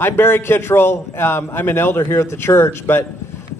I'm Barry Kittrell. Um, I'm an elder here at the church, but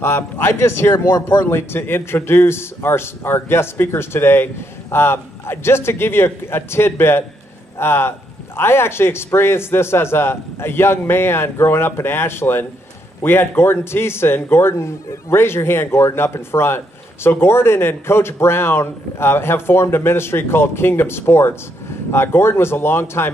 um, I'm just here more importantly to introduce our, our guest speakers today. Um, just to give you a, a tidbit, uh, I actually experienced this as a, a, young man growing up in Ashland. We had Gordon Thiessen. Gordon, raise your hand, Gordon, up in front. So, Gordon and Coach Brown uh, have formed a ministry called Kingdom Sports. Uh, Gordon was a longtime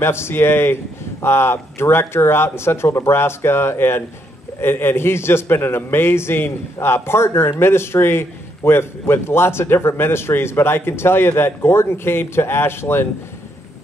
FCA uh, director out in central Nebraska, and, and he's just been an amazing uh, partner in ministry with, with lots of different ministries. But I can tell you that Gordon came to Ashland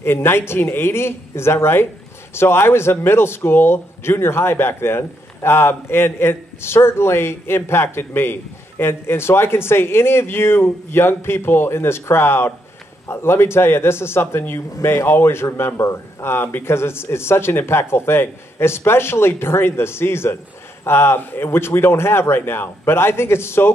in 1980. Is that right? So I was in middle school, junior high back then, um, and it certainly impacted me. And, and so I can say, any of you young people in this crowd, let me tell you, this is something you may always remember um, because it's, it's such an impactful thing, especially during the season, um, which we don't have right now. But I think it's so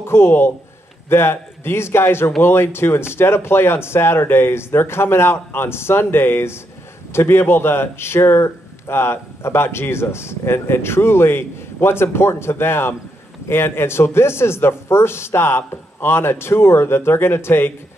cool that these guys are willing to, instead of play on Saturdays, they're coming out on Sundays to be able to share uh, about Jesus and, and truly what's important to them. And, and so this is the first stop on a tour that they're going to take.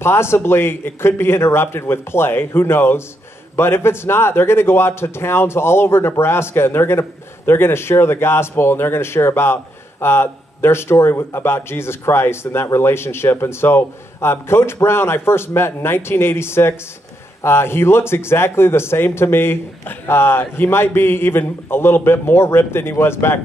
Possibly it could be interrupted with play, who knows? But if it's not, they're going to go out to towns all over Nebraska and they're going to they're going to share the gospel and they're going to share about uh, their story about Jesus Christ and that relationship. And so, um, Coach Brown, I first met in 1986. Uh, he looks exactly the same to me. Uh, he might be even a little bit more ripped than he was back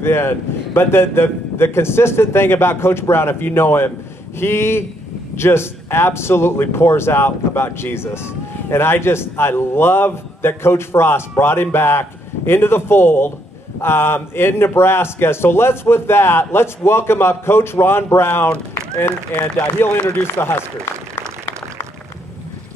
then. But the, the, the consistent thing about Coach Brown, if you know him, he just absolutely pours out about Jesus. And I just, I love that Coach Frost brought him back into the fold um, in Nebraska. So let's, with that, let's welcome up Coach Ron Brown, and, and uh, he'll introduce the Huskers.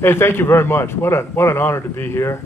Hey, thank you very much. What, a, what an honor to be here.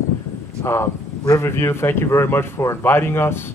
Um, Riverview, thank you very much for inviting us,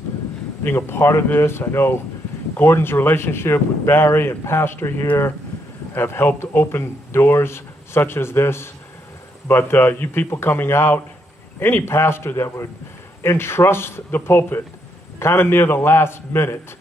being a part of this. I know Gordon's relationship with Barry and Pastor here have helped open doors such as this. But uh, you people coming out, any pastor that would entrust the pulpit kind of near the last minute,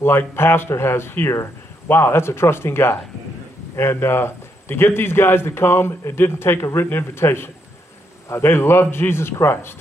like Pastor has here, wow, that's a trusting guy. And uh, to get these guys to come, it didn't take a written invitation. Uh, they love Jesus Christ,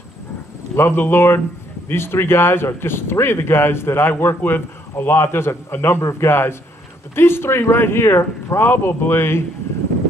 love the Lord. These three guys are just three of the guys that I work with a lot. There's a, a number of guys. But these three right here probably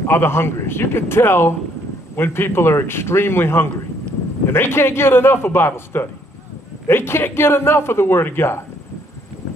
are the hungriest. You can tell when people are extremely hungry. And they can't get enough of Bible study. They can't get enough of the Word of God.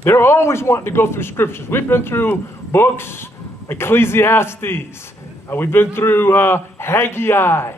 They're always wanting to go through scriptures. We've been through books, Ecclesiastes. Uh, we've been through uh, Haggai.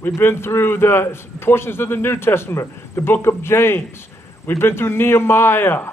We've been through the portions of the New Testament, the book of James. We've been through Nehemiah.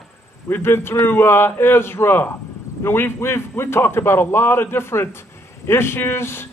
We've been through uh, Ezra. You know, we've, we've, we've talked about a lot of different issues,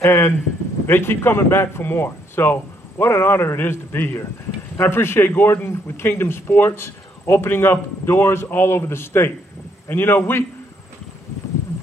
and they keep coming back for more. So, what an honor it is to be here. I appreciate Gordon with Kingdom Sports opening up doors all over the state. And you know, we,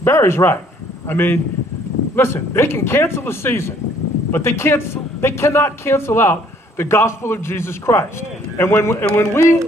Barry's right. I mean, listen, they can cancel the season, but they can't, they cannot cancel out the gospel of Jesus Christ. And when, and when we,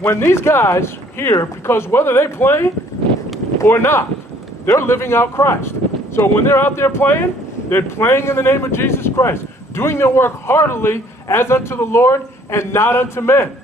when these guys here, because whether they play or not, they're living out Christ. So when they're out there playing, they're playing in the name of Jesus Christ doing their work heartily as unto the Lord and not unto men.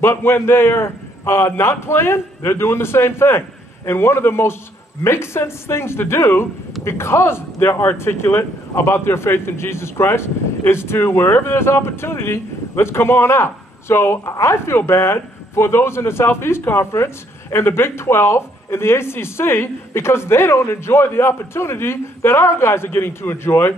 But when they are uh, not playing, they're doing the same thing. And one of the most make sense things to do because they're articulate about their faith in Jesus Christ is to wherever there's opportunity, let's come on out. So I feel bad for those in the Southeast Conference and the Big 12 in the ACC because they don't enjoy the opportunity that our guys are getting to enjoy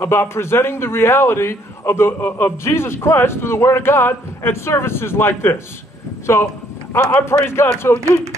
about presenting the reality of, the, of Jesus Christ through the Word of God and services like this. So I, I praise God. So you,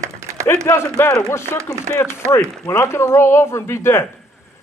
it doesn't matter. We're circumstance free. We're not going to roll over and be dead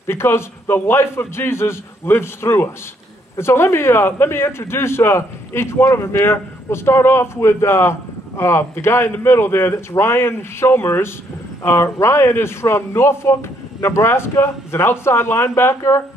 because the life of Jesus lives through us. And so let me, uh, let me introduce uh, each one of them here. We'll start off with uh, uh the guy in the middle there. That's Ryan Shomers. Uh, Ryan is from Norfolk, Nebraska. He's an outside linebacker.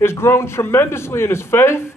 Has grown tremendously in his faith.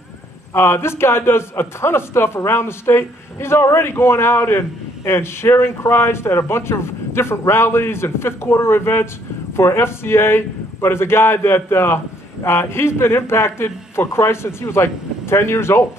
Uh, this guy does a ton of stuff around the state. He's already going out and, and sharing Christ at a bunch of different rallies and fifth quarter events for FCA. But as a guy that uh, uh, he's been impacted for Christ since he was like 10 years old.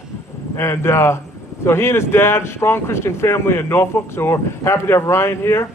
And uh, so he and his dad, strong Christian family in Norfolk. So we're happy to have Ryan here.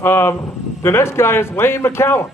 Um, the next guy is Lane McCallum.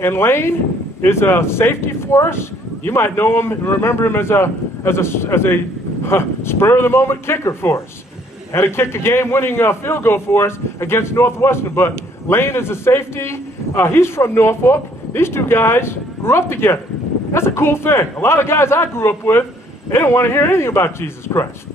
And Lane is a safety for us. You might know him and remember him as a, as a, as a spur of the moment kicker for us. Had to kick a game winning uh, field goal for us against Northwestern. But Lane is a safety. Uh, he's from Norfolk. These two guys grew up together. That's a cool thing. A lot of guys I grew up with, they don't want to hear anything about Jesus Christ.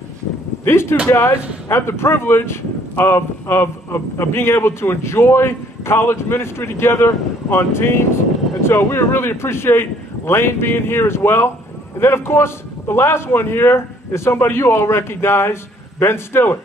These two guys have the privilege of, of, of, of, being able to enjoy college ministry together on teams. And so we really appreciate Lane being here as well. And then, of course, the last one here is somebody you all recognize, Ben Stille.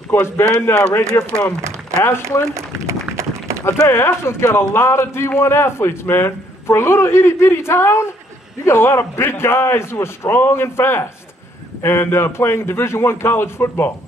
Of course, Ben, uh, right here from Ashland. I'll tell you, Ashland's got a lot of D1 athletes, man. For a little itty bitty town, you got a lot of big guys who are strong and fast and uh, playing Division One college football.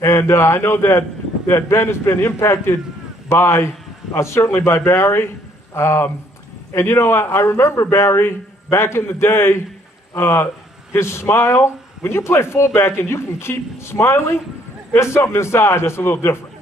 And uh, I know that, that Ben has been impacted by, uh, certainly by Barry. Um, and you know, I, I, remember Barry back in the day, uh, his smile. When you play fullback and you can keep smiling, there's something inside that's a little different.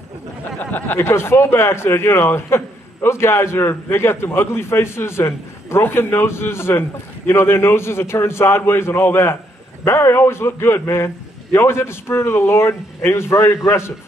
because fullbacks are, you know, those guys are, they got them ugly faces and broken noses and, you know, their noses are turned sideways and all that. Barry always looked good, man. He always had the Spirit of the Lord, and he was very aggressive.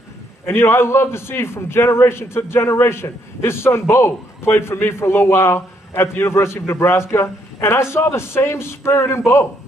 And, you know, I love to see from generation to generation. His son, Bo, played for me for a little while at the University of Nebraska, and I saw the same spirit in Bo.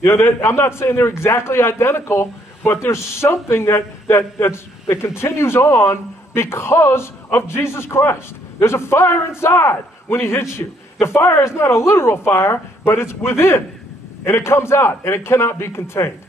You know, I'm not saying they're exactly identical, but there's something that, that, that continues on because of Jesus Christ. There's a fire inside when he hits you. The fire is not a literal fire, but it's within, and it comes out, and it cannot be contained.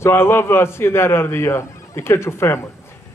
So I love uh, seeing that out of the, uh, the Kitchell family.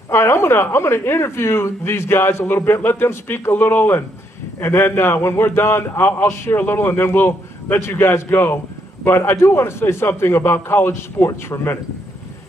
All right, I'm gonna I'm gonna interview these guys a little bit, let them speak a little, and and then uh, when we're done, I'll, I'll share a little, and then we'll let you guys go. But I do want to say something about college sports for a minute,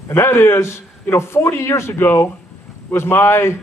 and that is, you know, 40 years ago was my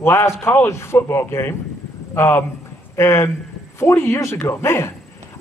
last college football game, um, and 40 years ago, man,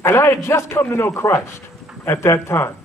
and I had just come to know Christ at that time,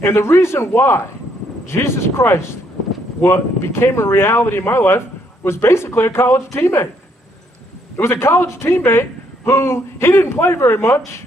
and the reason why Jesus Christ what became a reality in my life was basically a college teammate. It was a college teammate who he didn't play very much,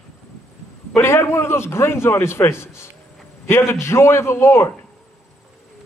but he had one of those grins on his faces. He had the joy of the Lord.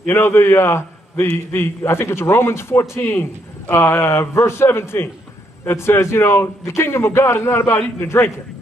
You know, the, uh, the, the I think it's Romans 14, uh, verse 17, that says, you know, the kingdom of God is not about eating and drinking.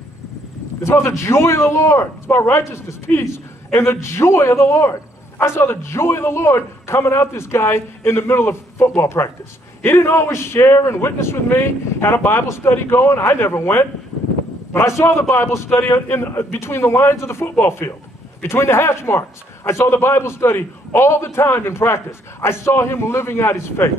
It's about the joy of the Lord. It's about righteousness, peace, and the joy of the Lord. I saw the joy of the Lord coming out this guy in the middle of football practice. He didn't always share and witness with me, had a Bible study going. I never went. But I saw the Bible study in, uh, between the lines of the football field, between the hash marks. I saw the Bible study all the time in practice. I saw him living out his faith.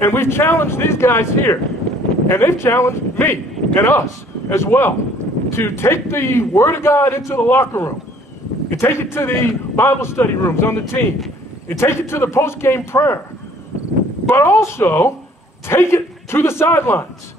And we've challenged these guys here, and they've challenged me and us as well to take the Word of God into the locker room and take it to the Bible study rooms on the team and take it to the post game prayer. But also take it to the sidelines.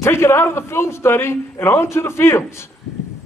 Take it out of the film study and onto the fields.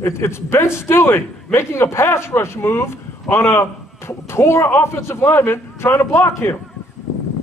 It, it's Ben Stille making a pass rush move on a p- poor offensive lineman trying to block him.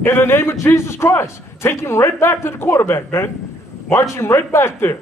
In the name of Jesus Christ. Take him right back to the quarterback, Ben. March him right back there.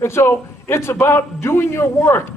And so it's about doing your work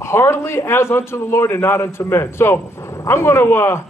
heartily as unto the Lord and not unto men. So I'm going to, uh,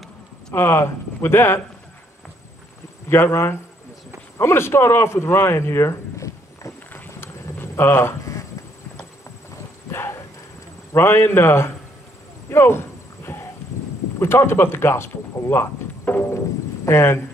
uh, with that, you got Ryan? I'm going to start off with Ryan here. Uh, Ryan, uh, you know, we talked about the gospel a lot and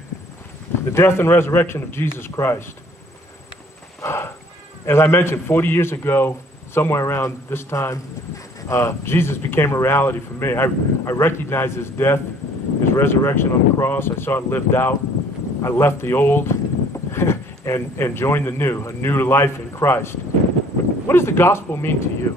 the death and resurrection of Jesus Christ. As I mentioned, 40 years ago, somewhere around this time, uh, Jesus became a reality for me. I, I recognized his death, his resurrection on the cross. I saw it lived out. I left the old and, and joined the new, a new life in Christ. What does the gospel mean to you?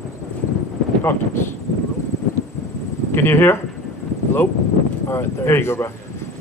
Talk to us. Can you hear? Hello? All right, there, There you go, bro.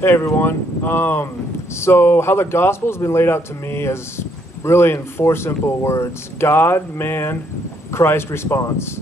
Hey, everyone. Um, so, how the gospel's been laid out to me is really in four simple words God, man, Christ, response.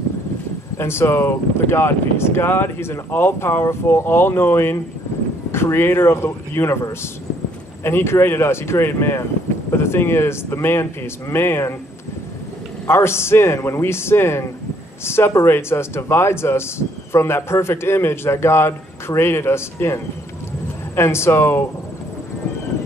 And so, the God piece God, He's an all powerful, all knowing creator of the universe. And He created us, He created man. But the thing is, the man piece, man, our sin, when we sin, separates us, divides us from that perfect image that God created us in. And so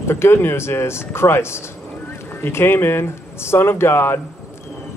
the good news is Christ. He came in, Son of God,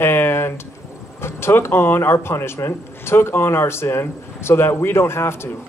and took on our punishment, took on our sin, so that we don't have to.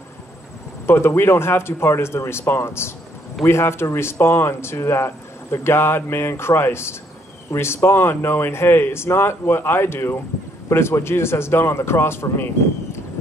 But the we don't have to part is the response. We have to respond to that, the God, man, Christ. Respond knowing, hey, it's not what I do, but it's what Jesus has done on the cross for me.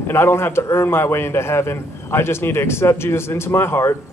And I don't have to earn my way into heaven. I just need to accept Jesus into my heart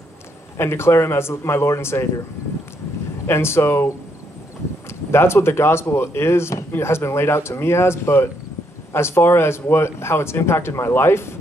and declare him as my Lord and Savior. And so that's what the gospel is has been laid out to me as, but as far as what how it's impacted my life,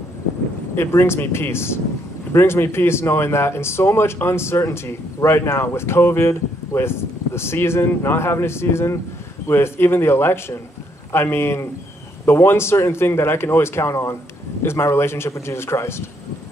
it brings me peace. It brings me peace knowing that in so much uncertainty right now with COVID, with the season, not having a season, with even the election, I mean, the one certain thing that I can always count on is my relationship with Jesus Christ.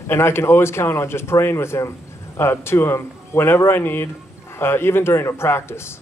And I can always count on just praying with Him, uh, to Him, whenever I need, uh, even during a practice,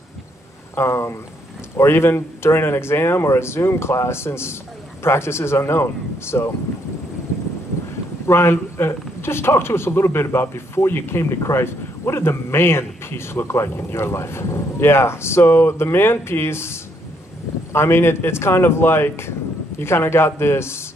um, or even during an exam or a Zoom class, since practice is unknown. So, Ryan, uh, just talk to us a little bit about before you came to Christ. What did the man piece look like in your life? yeah, so the man piece, I mean, it, it's kind of like you kind of got this.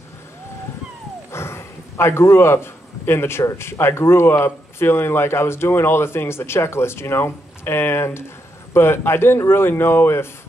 I grew up in the church. I grew up feeling like I was doing all the things, the checklist, you know? And, but I didn't really know if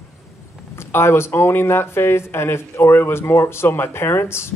I was owning that faith and if, or it was more so my parents.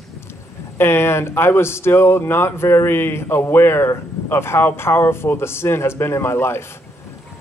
And I was still not very aware of how powerful the sin has been in my life.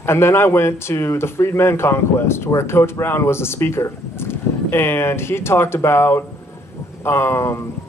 And then I went to the Freedmen Conquest, where Coach Brown was the speaker. And he talked about um,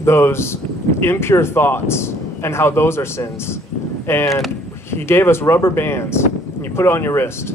those impure thoughts and how those are sins. And he gave us rubber bands. And you put it on your wrist.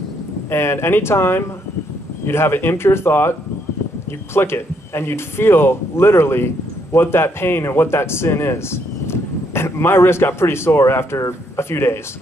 And anytime you'd have an impure thought, you'd flick it. And you'd feel literally what that pain and what that sin is. And my wrist got pretty sore after a few days.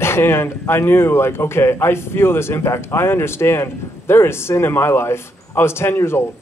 And I knew, like, okay, I feel this impact. I understand there is sin in my life. I was 10 years old.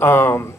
Um,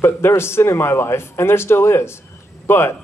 but there is sin in my life, and there still is. But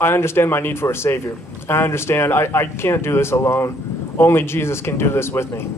I understand my need for a Savior. I understand I, I can't do this alone. Only Jesus can do this with me.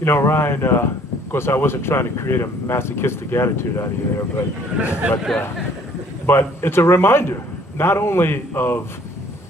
You know, Ryan, uh, of course, I wasn't trying to create a masochistic attitude out of you there, but, but, uh, but it's a reminder not only of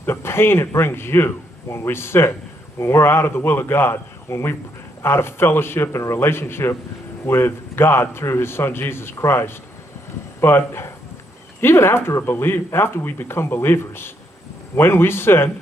the pain it brings you when we sin, when we're out of the will of God, when we're out of fellowship and relationship with God through His Son Jesus Christ, but even after a believe, after we become believers, when we sin,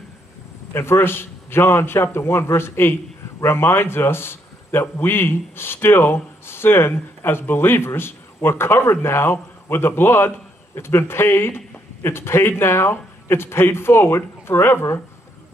and First John chapter one verse eight reminds us that we still sin as believers. We're covered now with the blood. It's been paid. It's paid now. It's paid forward forever.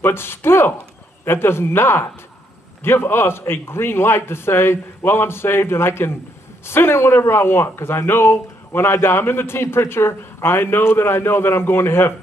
But still, that does not give us a green light to say, well, I'm saved and I can sin in whatever I want because I know when I die, I'm in the team picture. I know that I know that I'm going to heaven.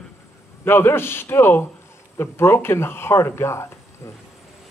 No, there's still the broken heart of God.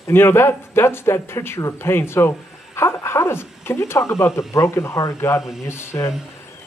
And you know that that's that picture of pain. So how, how does can you talk about the broken heart of God when you sin,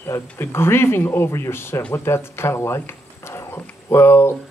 uh, the grieving over your sin, what that's kind of like? Well,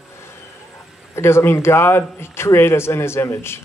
I guess, I mean, God created us in His image.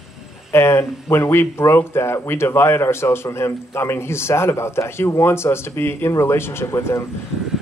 And when we broke that, we divided ourselves from Him. I mean, He's sad about that. He wants us to be in relationship with Him.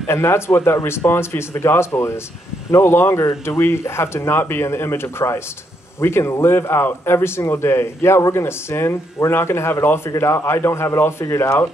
And that's what that response piece of the gospel is. No longer do we have to not be in the image of Christ. We can live out every single day. Yeah, we're going to sin. We're not going to have it all figured out. I don't have it all figured out.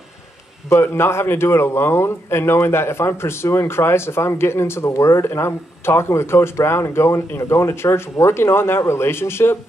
But not having to do it alone and knowing that if I'm pursuing Christ, if I'm getting into the Word and I'm talking with Coach Brown and going, you know, going to church, working on that relationship,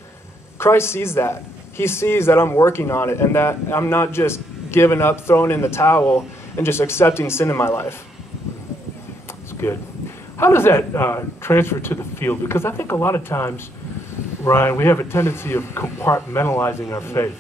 Christ sees that. He sees that I'm working on it and that I'm not just giving up, throwing in the towel, and just accepting sin in my life. It's good. How does that uh, transfer to the field? Because I think a lot of times, Ryan, we have a tendency of compartmentalizing our faith.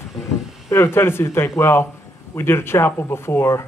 We have a tendency to think, well, we did a chapel before,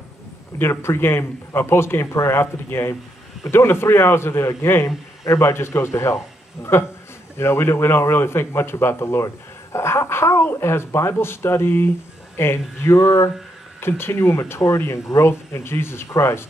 we did a pregame, a postgame prayer after the game, but during the three hours of the game, everybody just goes to hell. you know, we don't, we don't really think much about the Lord. How, how has Bible study and your continual maturity and growth in Jesus Christ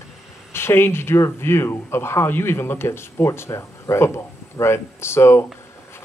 changed your view of how you even look at sports now, Right. football? Right. So,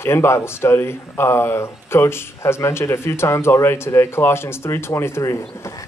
in Bible study, uh, Coach has mentioned a few times already today. Colossians three twenty three,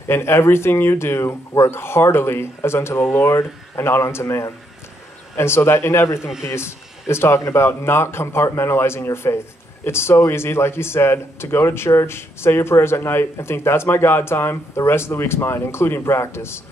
in everything you do, work heartily as unto the Lord and not unto man. And so that in everything piece is talking about not compartmentalizing your faith. It's so easy, like he said, to go to church, say your prayers at night, and think that's my God time. The rest of the week's mine, including practice.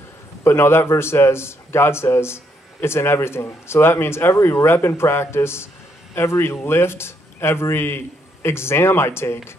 But no, that verse says, God says, it's in everything. So that means every rep in practice, every lift, every exam I take,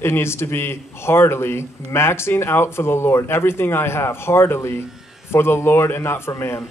it needs to be heartily, maxing out for the Lord. Everything I have, heartily for the Lord and not for man.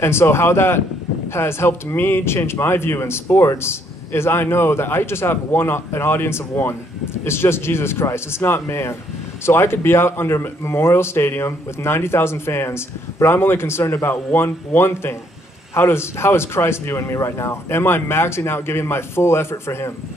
And so, how that has helped me change my view in sports is I know that I just have one an audience of one. It's just Jesus Christ. It's not man. So I could be out under Memorial Stadium with 90,000 fans, but I'm only concerned about one one thing. How does how is Christ viewing me right now? Am I maxing out, giving my full effort for Him?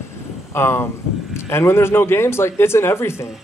Um, and when there's no games, like it's in everything.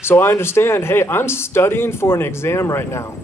So I understand. Hey, I'm studying for an exam right now.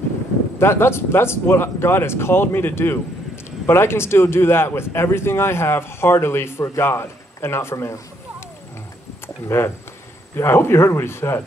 That, that's that's what God has called me to do. But I can still do that with everything I have heartily for God and not for man. Amen. Yeah, I hope you heard what he said.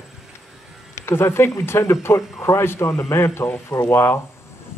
Because I think we tend to put Christ on the mantle for a while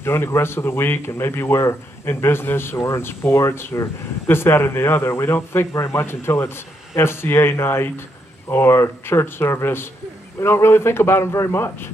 during the rest of the week, and maybe we're in business or in sports or this, that, and the other. We don't think very much until it's FCA night or church service. We don't really think about him very much.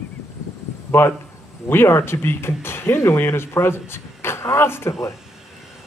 But we are to be continually in his presence, constantly.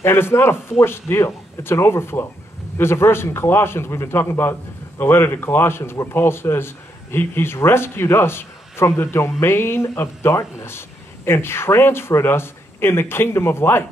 And it's not a forced deal, it's an overflow. There's a verse in Colossians, we've been talking about the letter to Colossians, where Paul says he, he's rescued us from the domain of darkness and transferred us in the kingdom of light.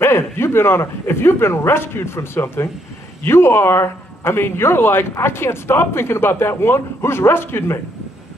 Man, if you've been on a if you've been rescued from something, you are, I mean, you're like, I can't stop thinking about that one who's rescued me.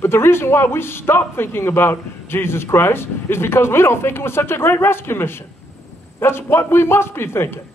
But the reason why we stop thinking about Jesus Christ is because we don't think it was such a great rescue mission. That's what we must be thinking.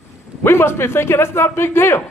We must be thinking that's not a big deal.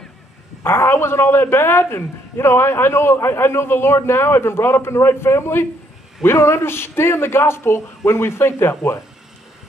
I wasn't all that bad, and you know, I, I know I, I know the Lord now. I've been brought up in the right family. We don't understand the gospel when we think that way.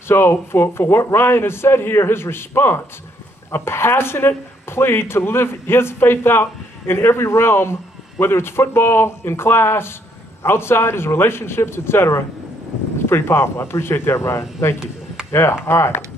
So, for, for what Ryan has said here, his response, a passionate plea to live his faith out in every realm, whether it's football, in class, outside, his relationships, etc., it's pretty powerful. I appreciate that, Ryan. Thank you. Yeah, all right.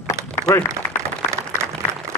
Great.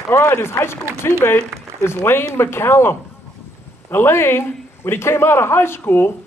All right, his high school teammate is Lane McCallum. Now, Lane, when he came out of high school,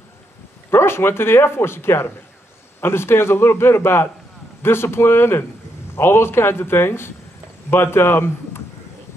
first went to the Air Force Academy. Understands a little bit about discipline and all those kinds of things. But um,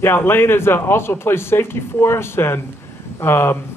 yeah, Lane has uh, also played safety for us and um,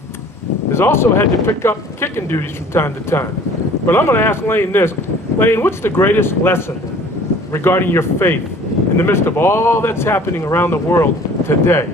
has also had to pick up kicking duties from time to time. But I'm going to ask Lane this Lane, what's the greatest lesson regarding your faith in the midst of all that's happening around the world today?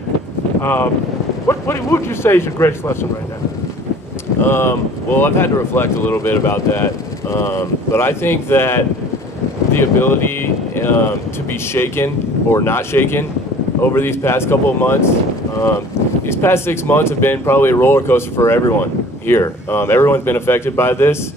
Um, what, what would you say is your greatest lesson right now? Um, well, I've had to reflect a little bit about that, um, but I think that the ability um, to be shaken or not shaken over these past couple of months, um, these past six months have been probably a roller coaster for everyone here. Um, everyone's been affected by this,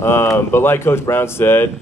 um, but like Coach Brown said,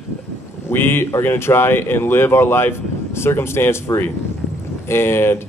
we are going to try and live our life circumstance free, and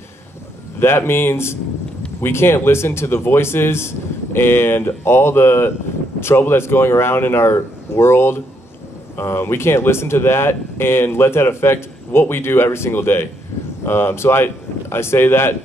that means we can't listen to the voices and all the trouble that's going around in our world. Um, we can't listen to that and let that affect what we do every single day. Um, so I, I say that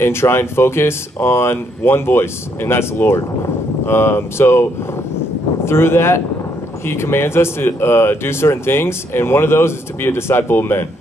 and try and focus on one voice, and that's the Lord. Um, so through that, He commands us to uh, do certain things, and one of those is to be a disciple of men.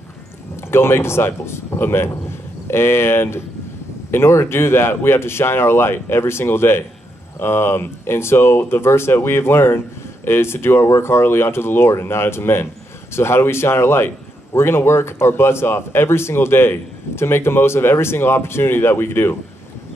Go make disciples of men. And in order to do that, we have to shine our light every single day. Um, and so the verse that we have learned is to do our work heartily unto the Lord and not unto men. So how do we shine our light? We're going to work our butts off every single day to make the most of every single opportunity that we do.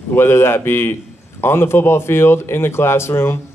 Whether that be on the football field, in the classroom,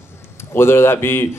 whether that be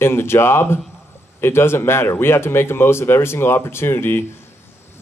in the job, it doesn't matter. We have to make the most of every single opportunity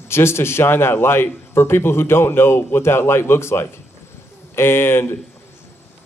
just to shine that light for people who don't know what that light looks like. And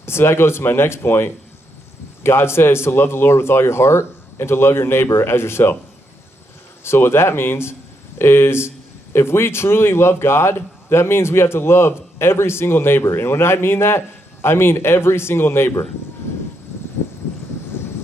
so that goes to my next point. God says to love the Lord with all your heart and to love your neighbor as yourself. So, what that means is if we truly love God, that means we have to love every single neighbor. And when I mean that, I mean every single neighbor.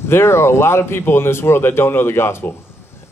There are a lot of people in this world that don't know the gospel.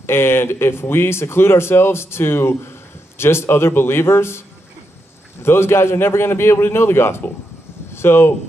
And if we seclude ourselves to just other believers, those guys are never going to be able to know the gospel. So,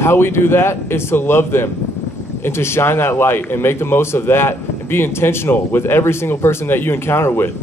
how we do that is to love them and to shine that light and make the most of that and be intentional with every single person that you encounter with.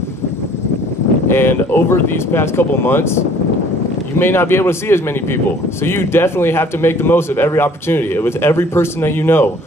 And over these past couple months, you may not be able to see as many people. So you definitely have to make the most of every opportunity with every person that you know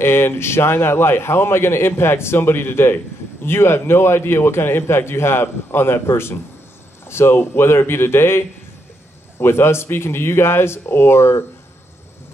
and shine that light. How am I going to impact somebody today? You have no idea what kind of impact you have on that person. So whether it be today with us speaking to you guys or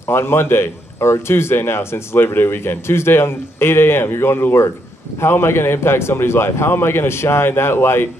on Monday or Tuesday now since it's Labor Day weekend, Tuesday on 8 a.m., you're going to work. How am I going to impact somebody's life? How am I going to shine that light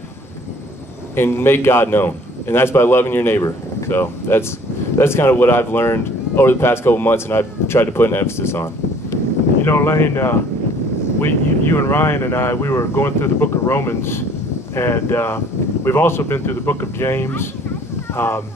and make God known? And that's by loving your neighbor. So that's that's kind of what I've learned over the past couple months, and I've tried to put an emphasis on. You know, Lane, uh, we, you, you, and Ryan and I, we were going through the book of Romans, and uh, we've also been through the book of James. Um,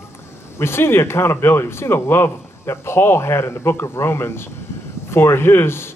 we've seen the accountability, we've seen the love that Paul had in the book of Romans for his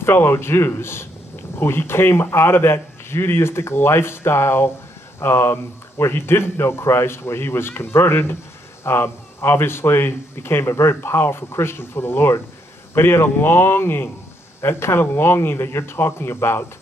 fellow Jews, who he came out of that Judaistic lifestyle um, where he didn't know Christ, where he was converted, um, obviously became a very powerful Christian for the Lord. But he had a longing, that kind of longing that you're talking about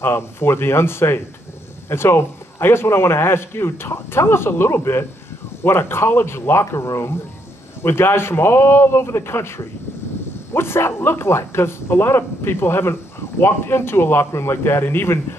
um, for the unsaved. And so I guess what I want to ask you, t- tell us a little bit what a college locker room with guys from all over the country, what's that look like? Because a lot of people haven't walked into a locker room like that and even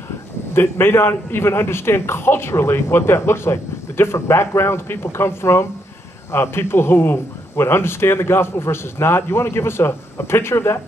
that may not even understand culturally what that looks like. The different backgrounds people come from, uh, people who would understand the gospel versus not. You want to give us a, a picture of that?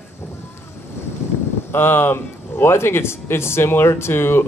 Um, well, I think it's it's similar to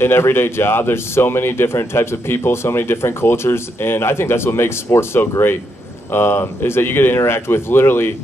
an everyday job. There's so many different types of people, so many different cultures, and I think that's what makes sports so great. Um, is that you get to interact with literally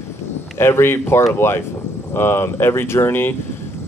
every part of life, um, every journey,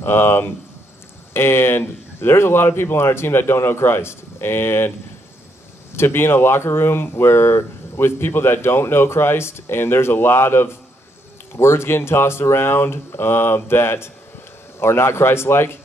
um, and there's a lot of people on our team that don't know Christ, and to be in a locker room where with people that don't know Christ, and there's a lot of words getting tossed around um, that are not Christ like,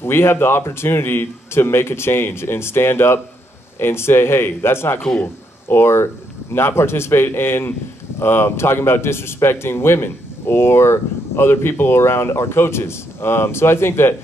we have the opportunity to make a change and stand up and say, hey, that's not cool. Or not participate in um, talking about disrespecting women or other people around our coaches. Um, so I think that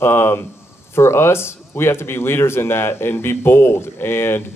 um, for us, we have to be leaders in that and be bold and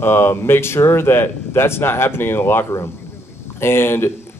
um, make sure that that's not happening in the locker room. And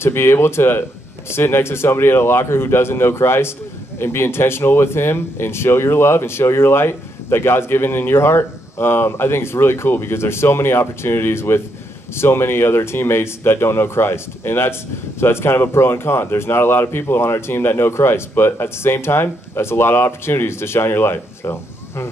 to be able to sit next to somebody at a locker who doesn't know Christ and be intentional with him and show your love and show your light that God's given in your heart, um, I think it's really cool because there's so many opportunities with so many other teammates that don't know Christ. And that's so that's kind of a pro and con. There's not a lot of people on our team that know Christ, but at the same time, that's a lot of opportunities to shine your light. So. Hmm.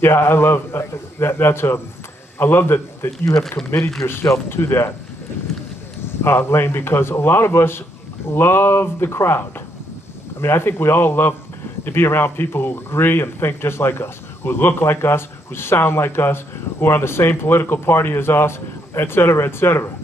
Yeah, I love uh, that. That's a. I love that that you have committed yourself to that, uh, Lane, because a lot of us love the crowd. I mean, I think we all love to be around people who agree and think just like us, who look like us, who sound like us, who are on the same political party as us, et cetera, et cetera.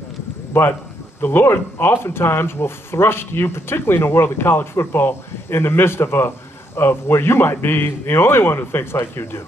But the Lord oftentimes will thrust you, particularly in the world of college football, in the midst of a of where you might be the only one who thinks like you do.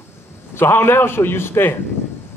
So how now shall you stand?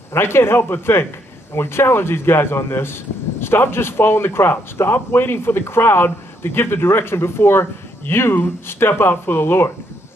And I can't help but think, and we challenge these guys on this, stop just following the crowd. Stop waiting for the crowd to give the direction before you step out for the Lord.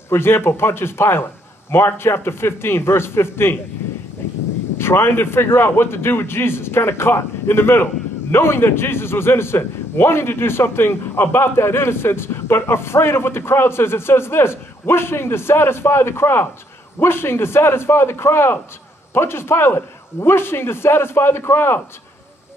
For example, Pontius Pilate, Mark chapter 15, verse 15. Trying to figure out what to do with Jesus, kind of caught in the middle, knowing that Jesus was innocent, wanting to do something about that innocence, but afraid of what the crowd says. It says this wishing to satisfy the crowds, wishing to satisfy the crowds. Pontius Pilate, wishing to satisfy the crowds.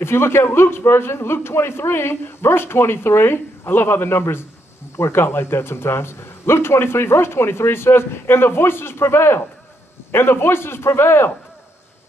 If you look at Luke's version, Luke 23, verse 23, I love how the numbers work out like that sometimes. Luke 23, verse 23 says, And the voices prevailed. And the voices prevailed.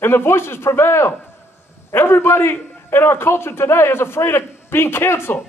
And the voices prevailed. Everybody in our culture today is afraid of being canceled.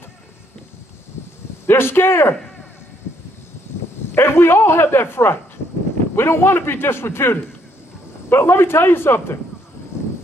They're scared. And we all have that fright. We don't want to be disreputed. But let me tell you something.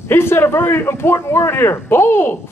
He said a very important word here bold.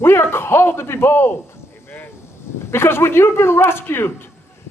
We are called to be bold. Because when you've been rescued,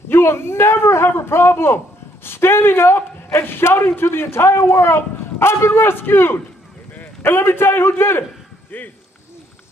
you will never have a problem standing up and shouting to the entire world, I've been rescued. Amen. And let me tell you who did it. Jesus.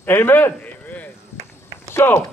Amen. Amen. So,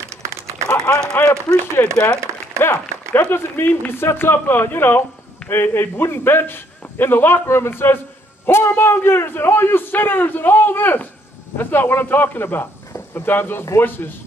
I, I, I, appreciate that. Now, that doesn't mean he sets up, a, you know, a, a wooden bench in the locker room and says, whoremongers and all you sinners and all this. That's not what I'm talking about. Sometimes those voices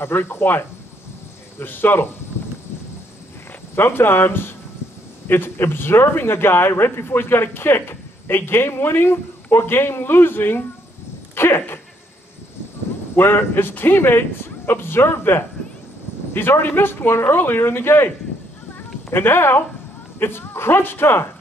are very quiet. They're subtle. Sometimes it's observing a guy right before he's got to kick a game winning or game losing kick where his teammates observe that. He's already missed one earlier in the game. And now it's crunch time.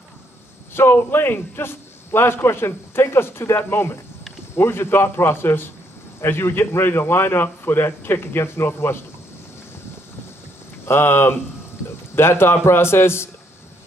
So, Lane, just last question. Take us to that moment. What was your thought process as you were getting ready to line up for that kick against Northwestern? Um, that thought process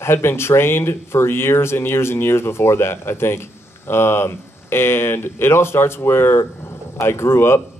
had been trained for years and years and years before that, I think. Um, and it all starts where I grew up,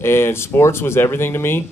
and sports was everything to me.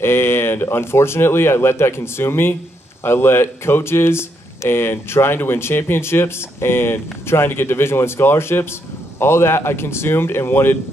And unfortunately, I let that consume me. I let coaches and trying to win championships and trying to get Division One scholarships, all that I consumed and wanted.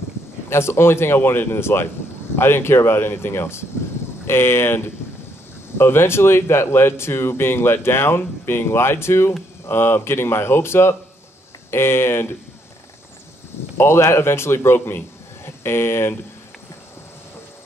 That's the only thing I wanted in this life. I didn't care about anything else. And eventually, that led to being let down, being lied to, uh, getting my hopes up, and all that eventually broke me. And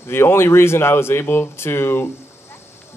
the only reason I was able to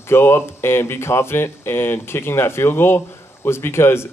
go up and be confident and kicking that field goal was because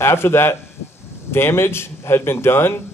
after that damage had been done,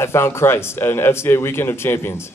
I found Christ at an FCA weekend of champions.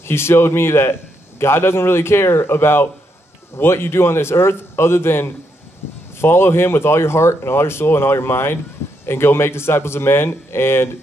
He showed me that God doesn't really care about what you do on this earth other than follow him with all your heart and all your soul and all your mind and go make disciples of men and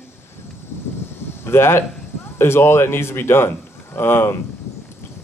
that is all that needs to be done um,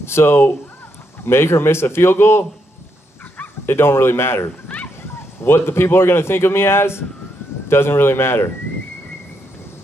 so make or miss a field goal, it don't really matter. What the people are going to think of me as doesn't really matter.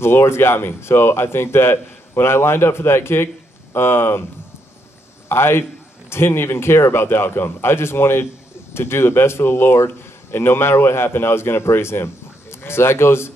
The Lord's got me. So I think that when I lined up for that kick, um, I didn't even care about the outcome. I just wanted to do the best for the Lord, and no matter what happened, I was going to praise Him. Amen. So that goes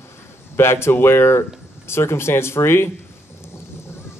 back to where circumstance free,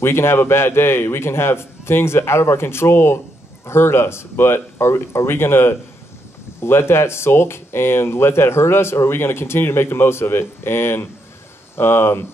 we can have a bad day. We can have things that out of our control hurt us, but are, are we going to let that sulk and let that hurt us, or are we going to continue to make the most of it? And um,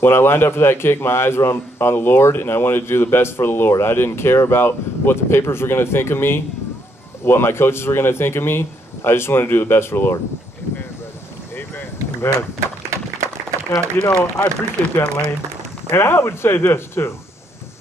when I lined up for that kick, my eyes were on, on the Lord, and I wanted to do the best for the Lord. I didn't care about what the papers were going to think of me, what my coaches were going to think of me. I just wanted to do the best for the Lord. Amen, brother. Amen. Amen. Uh, you know, I appreciate that, Lane. And I would say this, too.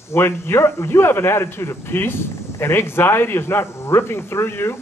When you're, you have an attitude of peace, and anxiety is not ripping through you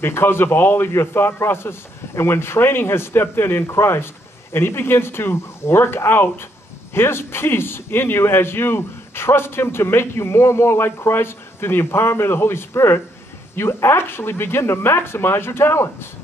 because of all of your thought process, and when training has stepped in in Christ and He begins to work out His peace in you as you trust Him to make you more and more like Christ through the empowerment of the Holy Spirit, you actually begin to maximize your talents.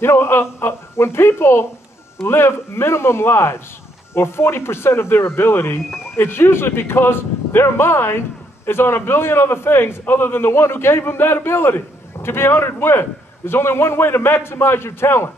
You know, uh, uh, when people live minimum lives or 40% of their ability, it's usually because their mind is on a billion other things other than the one who gave them that ability to be honored with. There's only one way to maximize your talent,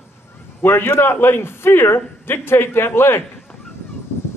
where you're not letting fear dictate that leg,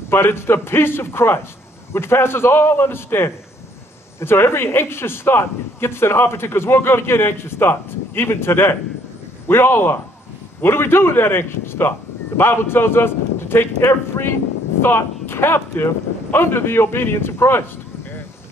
but it's the peace of Christ, which passes all understanding. And so every anxious thought gets an opportunity, because we're going to get anxious thoughts, even today. We all are. What do we do with that anxious thought? The Bible tells us to take every thought captive under the obedience of Christ.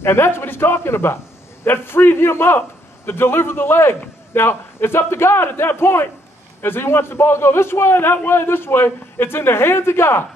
And that's what he's talking about. That freed him up to deliver the leg. Now, it's up to God at that point. As he wants the ball to go this way, that way, this way, it's in the hands of God.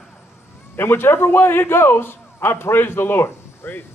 And whichever way it goes, I praise the Lord. Great.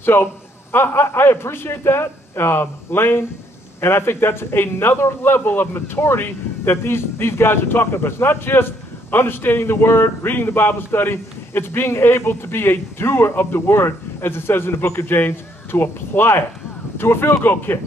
So I, I, I appreciate that, um, Lane, and I think that's another level of maturity that these, these guys are talking about. It's not just understanding the word, reading the Bible study, it's being able to be a doer of the word, as it says in the book of James, to apply it to a field goal kick,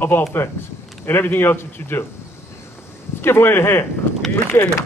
of all things, and everything else that you do. Let's give Lane a hand. Appreciate it.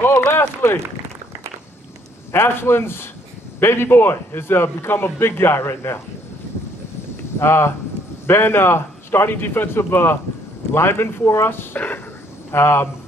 Oh, lastly, Ashland's baby boy has uh, become a big guy right now. Uh, been uh, starting defensive uh, lineman for us. Um,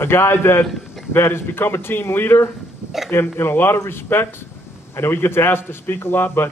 a guy that, that has become a team leader in, in a lot of respects. I know he gets asked to speak a lot, but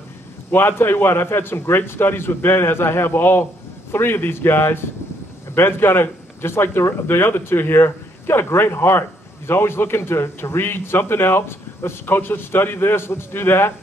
well, I'll tell you what, I've had some great studies with Ben, as I have all three of these guys. And Ben's got a, just like the, the other two here, he's got a great heart. He's always looking to, to read something else. Let's, coach, let's study this, let's do that.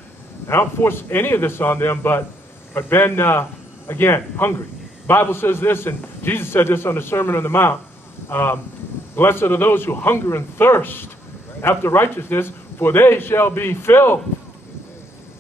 And I don't force any of this on them, but, but Ben, uh, again, hungry. Bible says this, and Jesus said this on the Sermon on the Mount. Um, Blessed are those who hunger and thirst after righteousness, for they shall be filled.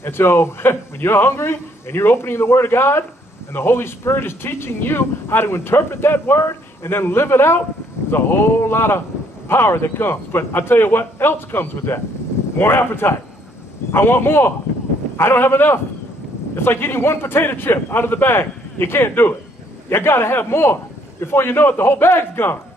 And so, when you're hungry and you're opening the Word of God, and the Holy Spirit is teaching you how to interpret that Word and then live it out, there's a whole lot of power that comes. But I'll tell you what else comes with that more appetite. I want more. I don't have enough. It's like eating one potato chip out of the bag. You can't do it. You got to have more. Before you know it, the whole bag's gone.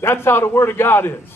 That's how the Word of God is.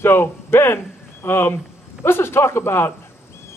So, Ben, um, let's just talk about,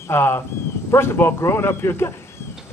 uh, first of all, growing up here.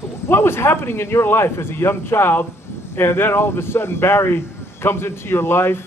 What was happening in your life as a young child, and then all of a sudden Barry comes into your life?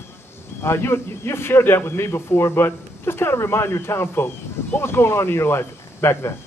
Uh, you, you've shared that with me before, but just kind of remind your town folks what was going on in your life back then.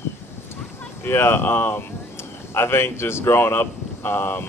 Yeah, um, I think just growing up, um,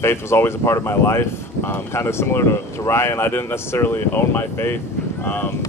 faith was always a part of my life. Um, kind of similar to, to, Ryan, I didn't necessarily own my faith. Um,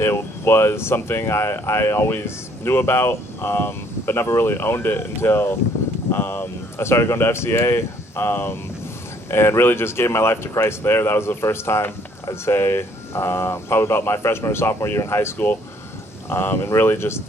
it was something I, I, always knew about, um, but never really owned it until um, I started going to FCA um, and really just gave my life to Christ there. That was the first time, I'd say, um, probably about my freshman or sophomore year in high school, and really just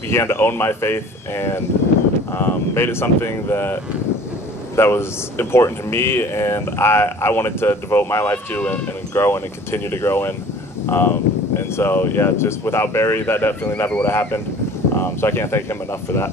began to own my faith and made it something that that was important to me, and I, I wanted to devote my life to and, and grow in and continue to grow in. Um, and so, yeah, just without Barry, that definitely never would have happened. Um, so I can't thank him enough for that.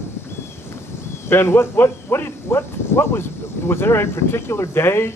Ben, what what what did, what what was was there a particular day?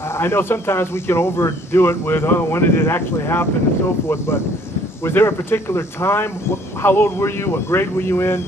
I know sometimes we can overdo it with oh when did it actually happen and so forth, but was there a particular time? How old were you? What grade were you in?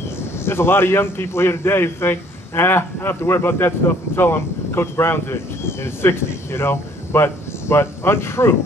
There's a lot of young people here today who think ah, I don't have to worry about that stuff until I'm Coach Brown's age, in his 60s, you know. But but untrue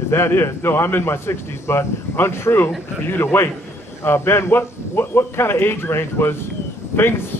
as that is, no, I'm in my 60s, but untrue for you to wait. Uh, ben, what, what what kind of age range was things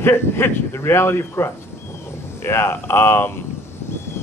hit hit you? The reality of Christ. Yeah. Um,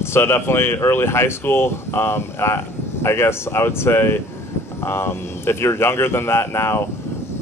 so definitely early high school. Um, I, I guess I would say um, if you're younger than that now,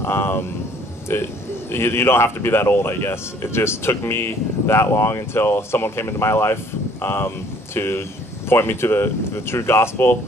um, it, you, you, don't have to be that old, I guess. It just took me that long until someone came into my life um, to point me to the, the true gospel.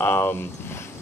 Um,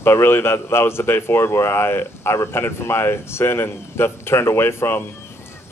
but really, that, that was the day forward where I, I repented for my sin and def- turned away from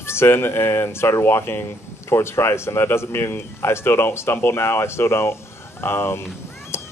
sin and started walking towards Christ. And that doesn't mean I still don't stumble now. I still don't um,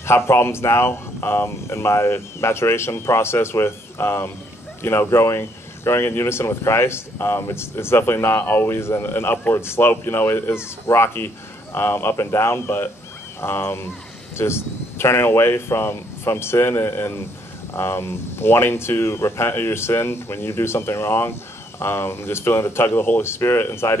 have problems now um, in my maturation process with, um, you know, growing growing in unison with Christ. Um, it's, it's definitely not always an, an upward slope. You know, it, it's rocky um, up and down, but um, just turning away from, from sin and, and wanting to repent of your sin when you do something wrong. Um, just feeling the tug of the Holy Spirit inside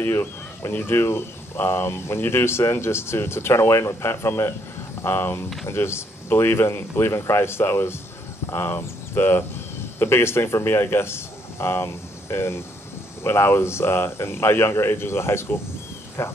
of you when you do um, when you do sin, just to, to turn away and repent from it, and just believe in believe in Christ. That was the the biggest thing for me, I guess um, in, when I was uh, in my younger ages of high school. Yeah.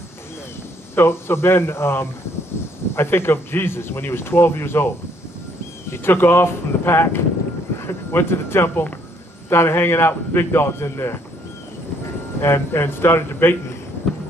So, so Ben, um, I think of Jesus when he was 12 years old. He took off from the pack, went to the temple, started hanging out with big dogs in there. And, and started debating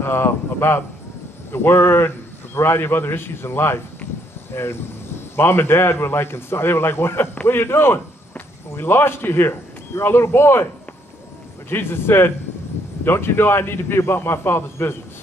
uh, about the word and a variety of other issues in life. And mom and dad were like, they were like, what, what are you doing? We lost you here. You're our little boy. But Jesus said, don't you know I need to be about my father's business?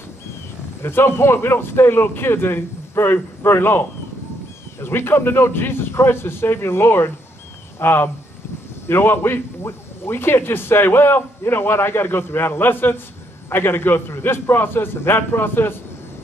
And at some point, we don't stay little kids any, very, very long. As we come to know Jesus Christ as Savior and Lord, um, you know what? We, we, we can't just say, well, you know what? I got to go through adolescence. I got to go through this process and that process.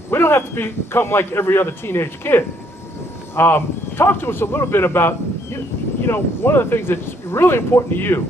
We don't have to become like every other teenage kid. Um, talk to us a little bit about, you, you know, one of the things that's really important to you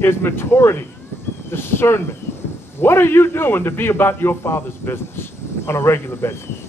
is maturity, discernment. What are you doing to be about your father's business on a regular basis?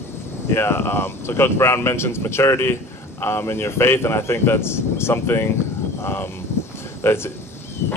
Yeah, um, so Coach Brown mentions maturity um, in your faith, and I think that's something um, that's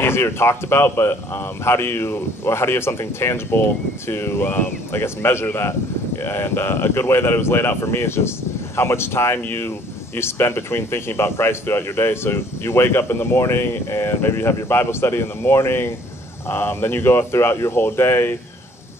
easier talked about. But um, how do you how do you have something tangible to um, I guess measure that? And uh, a good way that it was laid out for me is just how much time you you spend between thinking about Christ throughout your day. So you wake up in the morning, and maybe you have your Bible study in the morning. Um, then you go throughout your whole day,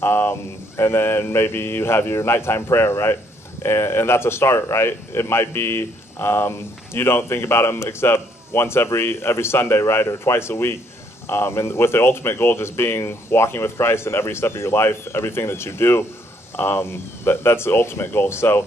and then maybe you have your nighttime prayer, right? and, and that's a start, right? It might be um, you don't think about them except once every every Sunday, right, or twice a week, um, and with the ultimate goal just being walking with Christ in every step of your life, everything that you do. Um, that, that's the ultimate goal. So,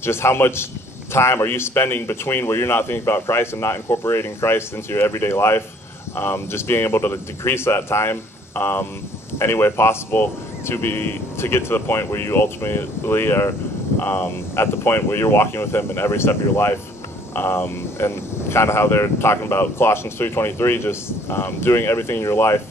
just how much time are you spending between where you're not thinking about Christ and not incorporating Christ into your everyday life? Um, just being able to decrease that time um, any way possible to be to get to the point where you ultimately are um, at the point where you're walking with Him in every step of your life. Um, and kind of how they're talking about Colossians 3:23, just um, doing everything in your life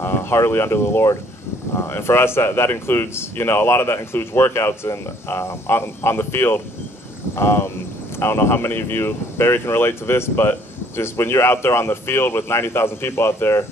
uh, heartily under the Lord. Uh, and for us, that, that includes, you know, a lot of that includes workouts and um, on, on the field. Um, I don't know how many of you, Barry, can relate to this, but just when you're out there on the field with 90,000 people out there,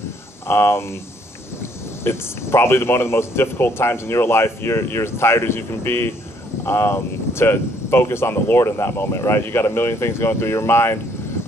um, it's probably the, one of the most difficult times in your life. You're, you're as tired as you can be um, to focus on the Lord in that moment, right? You got a million things going through your mind,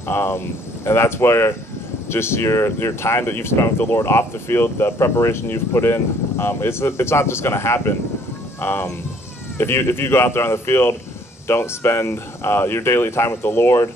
um, and that's where just your your time that you've spent with the Lord off the field, the preparation you've put in, um, it's it's not just going to happen. Um, if you if you go out there on the field, don't spend uh, your daily time with the Lord,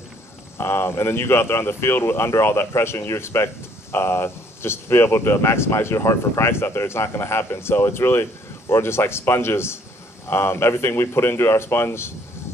um, and then you go out there on the field under all that pressure, and you expect uh, just to be able to maximize your heart for Christ out there. It's not going to happen. So it's really we're just like sponges um, everything we put into our sponge,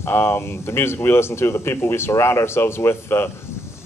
um, the music we listen to, the people we surround ourselves with, the,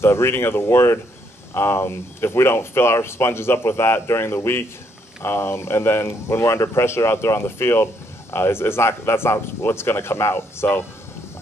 the reading of the Word. Um, if we don't fill our sponges up with that during the week, um, and then when we're under pressure out there on the field, uh, it's, it's, not that's not what's going to come out. So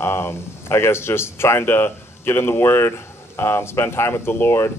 um, I guess just trying to get in the Word, um, spend time with the Lord.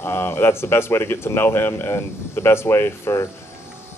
Uh, that's the best way to get to know Him, and the best way for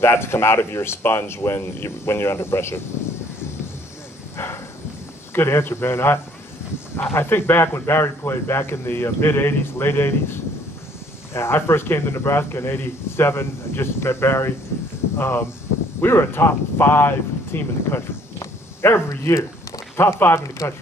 that to come out of your sponge when you when you're under pressure. Good answer, Ben. I I think back when Barry played back in the uh, mid '80s, late '80s. Uh, I first came to Nebraska in '87. I just met Barry. Um, we were a top five team in the country every year, top five in the country.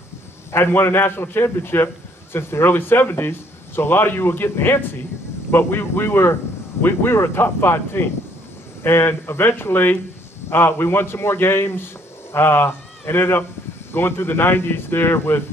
Hadn't won a national championship since the early '70s, so a lot of you were getting antsy. But we, we were we, we were a top five team. And eventually, uh, we won some more games. Uh, ended up going through the 90s there with,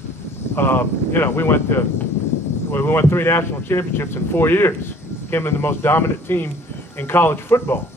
uh, you know, we went to, we won three national championships in four years. Became the most dominant team in college football.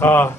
Uh,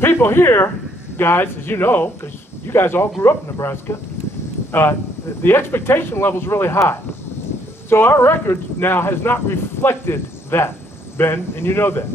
people here, guys, as you know, because you guys all grew up in Nebraska, uh, the expectation level is really high. So our record now has not reflected that, Ben, and you know that.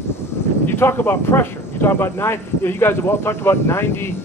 You talk about pressure. You talk about nine. You, guys have all talked about ninety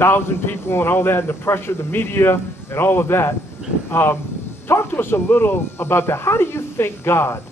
thousand people and all that, and the pressure, the media, and all of that. Um, talk to us a little about that. How do you think God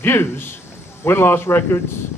views win-loss records?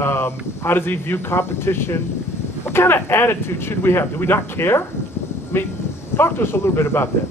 Um, how does He view competition? What kind of attitude should we have? Do we not care? I mean, talk to us a little bit about that.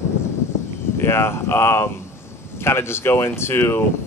Yeah, um, kind of just go into.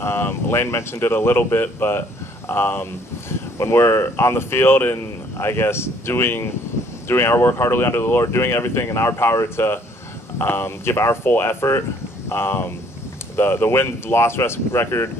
Um, Lane mentioned it a little bit, but um, when we're on the field and I guess doing doing our work heartily under the Lord, doing everything in our power to um, give our full effort. Um, the the win loss record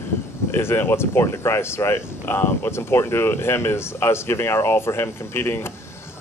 isn't what's important to Christ, right? Um, what's important to Him is us giving our all for Him, competing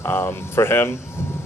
um, for Him,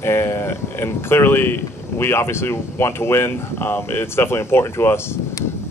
and and clearly we obviously want to win. Um, it's definitely important to us,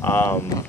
um,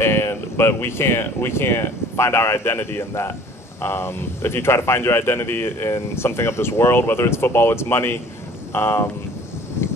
and but we can't we can't find our identity in that. Um, if you try to find your identity in something of this world, whether it's football, it's money, um,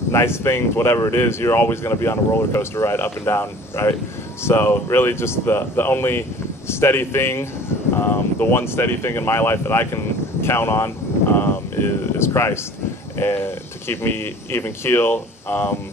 nice things, whatever it is, you're always going to be on a roller coaster ride up and down, right? So really, just the the only steady thing, um, the one steady thing in my life that I can count on um, is, is Christ, and to keep me even keel. Um,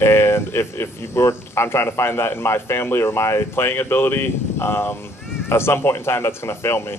and if, if you were, I'm trying to find that in my family or my playing ability, um, at some point in time, that's going to fail me.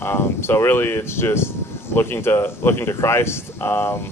Um, so really, it's just looking to looking to Christ um,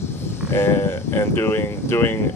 and, and doing doing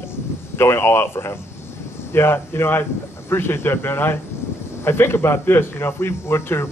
going all out for Him. Yeah, you know, I appreciate that, Ben. I, I think about this. You know, if we were to,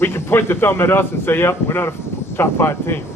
we can point the thumb at us and say, "Yep, we're not a top five team,"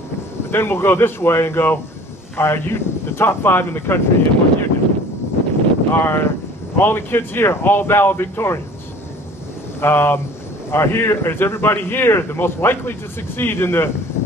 but then we'll go this way and go, "Are you the top five in the country in what you do? Are all the kids here all valedictorians? Um, are here? Is everybody here the most likely to succeed in the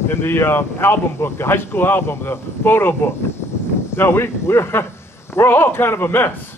in the um, album book, the high school album, the photo book? No, we we're we're all kind of a mess."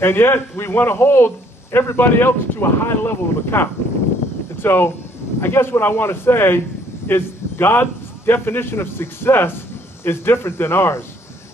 And yet we want to hold everybody else to a high level of account. And so I guess what I want to say is God's definition of success is different than ours.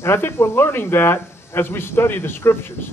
And I think we're learning that as we study the scriptures.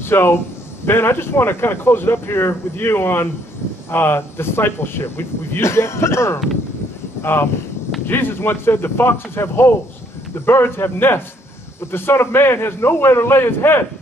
So, Ben, I just want to kind of close it up here with you on uh, discipleship. We've, we've used that term. Um, Jesus once said, The foxes have holes, the birds have nests, but the Son of Man has nowhere to lay his head.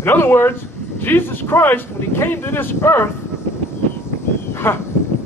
In other words, Jesus Christ, when he came to this earth,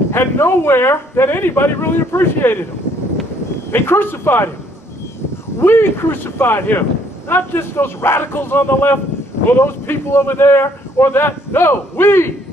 had nowhere that anybody really appreciated him. They crucified him. We crucified him. Not just those radicals on the left or those people over there or that. No, we.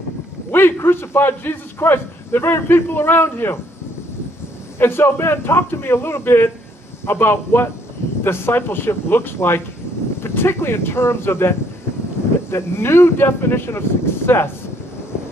We crucified Jesus Christ, the very people around him. And so, Ben, talk to me a little bit about what discipleship looks like, particularly in terms of that that, new definition of success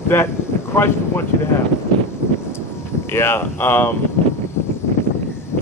that Christ would want you to have? Yeah. Um,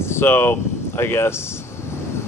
so I guess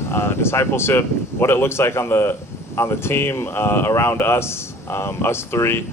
uh, discipleship, what it looks like on the on the team uh, around us, um, us three,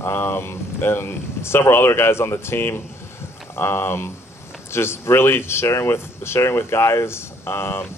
um, and several other guys on the team. Um, just really sharing with sharing with guys, um,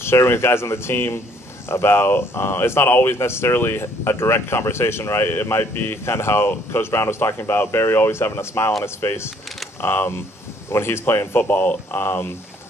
sharing with guys on the team about uh, it's not always necessarily a direct conversation, right? It might be kind of how Coach Brown was talking about Barry always having a smile on his face um, when he's playing football.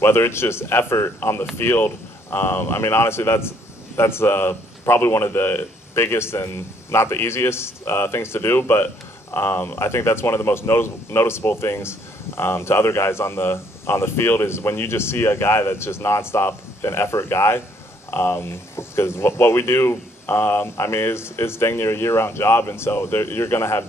Whether it's just effort on the field, um, I mean, honestly, that's that's uh, probably one of the biggest and not the easiest uh, things to do, but um, I think that's one of the most notice- noticeable things um, to other guys on the on the field is when you just see a guy that's just nonstop an effort guy because um, what, what we do, um, I mean, is, is dang near a year-round job, and so there, you're going to have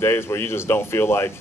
days where you just don't feel like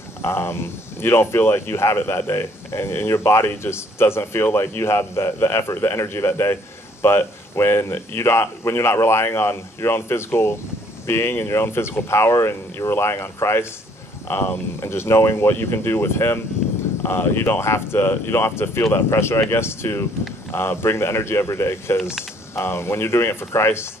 um, you don't feel like you have it that day, and, and, your body just doesn't feel like you have the, the effort, the energy that day. But when you not when you're not relying on your own physical being and your own physical power, and you're relying on Christ, um, and just knowing what you can do with Him, uh, you don't have to you don't have to feel that pressure, I guess, to uh, bring the energy every day because um, when you're doing it for Christ,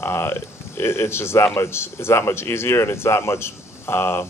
uh, it, it's just that much. It's that much easier, and it's that much. Uh,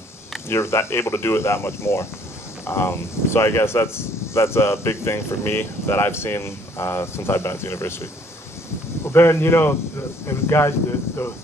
you're that able to do it that much more. Um, so I guess that's that's a big thing for me that I've seen uh, since I've been at the university. Well, Ben, you know, the, and guys, the, the,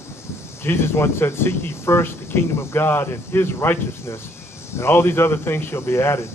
Jesus once said, "Seek ye first the kingdom of God and His righteousness, and all these other things shall be added."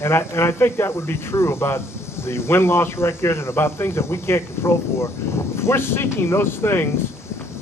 And I and I think that would be true about the win loss record and about things that we can't control for, if we're seeking those things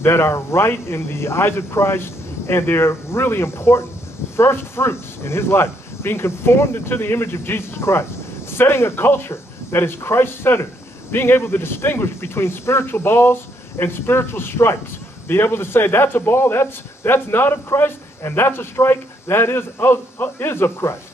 that are right in the eyes of Christ and they're really important first fruits in his life, being conformed into the image of Jesus Christ, setting a culture that is Christ centered, being able to distinguish between spiritual balls and spiritual strikes, be able to say that's a ball, that's that's not of Christ, and that's a strike that is of, uh, is of Christ.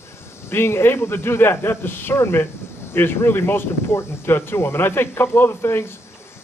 Being able to do that, that discernment is really most important uh, to them. And I think a couple other things,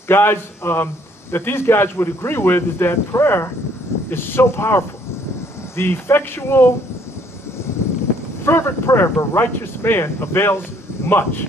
guys, um, that these guys would agree with is that prayer is so powerful. The effectual, fervent prayer of a righteous man avails much,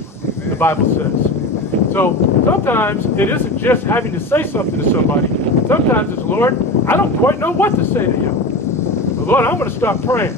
the Bible says. So sometimes it isn't just having to say something to somebody. Sometimes it's, Lord, I don't quite know what to say to you. But Lord, I'm going to start praying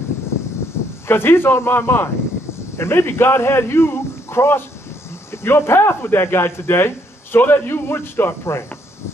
because He's on my mind. And maybe God had you cross your path with that guy today so that you would start praying.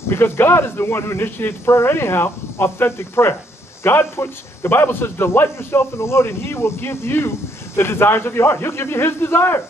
Because God is the one who initiates prayer anyhow, authentic prayer. God puts, the Bible says, delight yourself in the Lord and he will give you the desires of your heart. He'll give you his desires.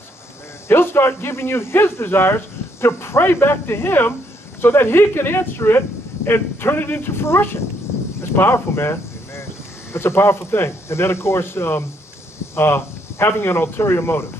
He'll start giving you his desires to pray back to him so that he can answer it and turn it into fruition. It's powerful, man. It's a powerful thing. And then, of course, um, uh, having an ulterior motive.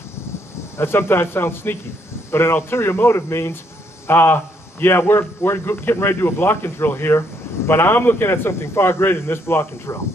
That sometimes sounds sneaky, but an ulterior motive means, uh, yeah, we're, we're getting ready to do a blocking drill here, but I'm looking at something far greater than this blocking drill.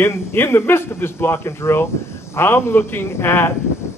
In, in the midst of this block and drill, I'm looking at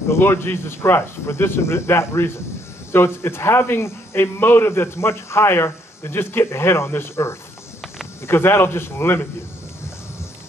the Lord Jesus Christ for this and that reason. So it's, it's having a motive that's much higher than just getting ahead on this earth, because that'll just limit you.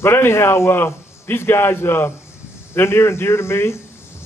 But anyhow, uh, these guys, uh, they're near and dear to me.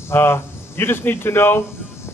Uh, you just need to know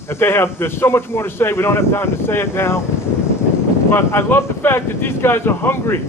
that they have, there's so much more to say. We don't have time to say it now. But I love the fact that these guys are hungry.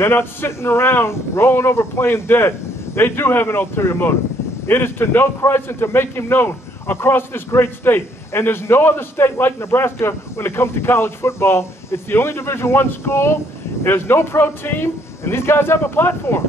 They're not sitting around rolling over playing dead. They do have an ulterior motive. It is to know Christ and to make him known across this great state. And there's no other state like Nebraska when it comes to college football. It's the only Division One school. There's no pro team, and these guys have a platform,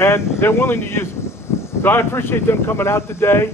and they're willing to use it. So I appreciate them coming out today,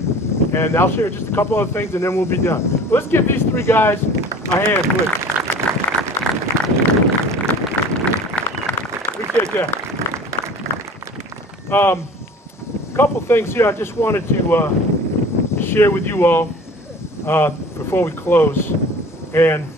and I'll share just a couple other things, and then we'll be done. Let's give these three guys a hand, please. That. Um, a couple things here I just wanted to uh, share with you all uh, before we close. And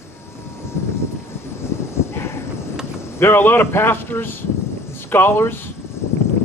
there are a lot of pastors, and scholars,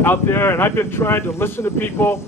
out there, and I've been trying to listen to people.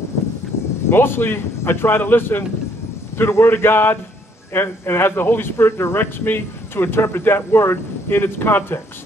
Mostly, I try to listen to the Word of God, and, and as the Holy Spirit directs me to interpret that Word in its context.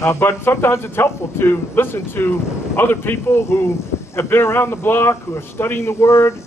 Uh, but sometimes it's helpful to listen to other people who have been around the block, who are studying the Word.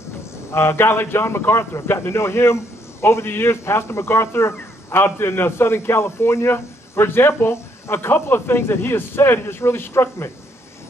Uh, a guy like John MacArthur, I've gotten to know him over the years. Pastor MacArthur out in uh, Southern California. For example, a couple of things that he has said has really struck me.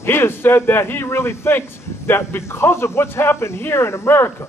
He has said that he really thinks that because of what's happened here in America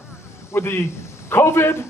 with the COVID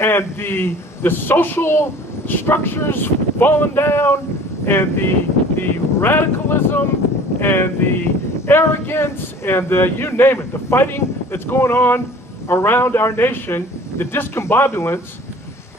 and the, the social structures falling down and the, the radicalism and the arrogance and the, you name it, the fighting that's going on around our nation, the discombobulance,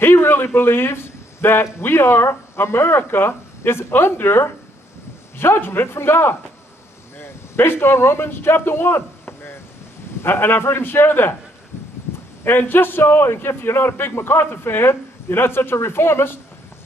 he really believes that we are, America, is under judgment from God based on Romans chapter 1. Amen. And I've heard him share that. And just so, and if you're not a big MacArthur fan, you're not such a reformist,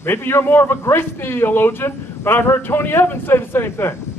maybe you're more of a grace theologian, but I've heard Tony Evans say the same thing.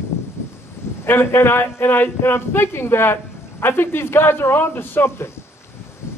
And, and, I, and, I, and I'm thinking that I think these guys are on to something.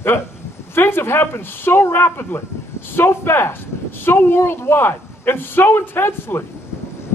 Uh, things have happened so rapidly, so fast, so worldwide, and so intensely.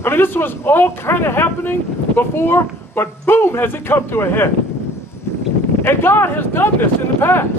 I mean, this was all kind of happening before, but boom, has it come to a head. And God has done this in the past.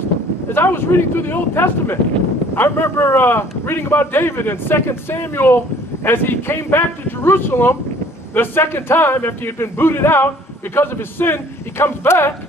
As I was reading through the Old Testament, I remember uh, reading about David in 2 Samuel as he came back to Jerusalem the second time after he had been booted out because of his sin. He comes back,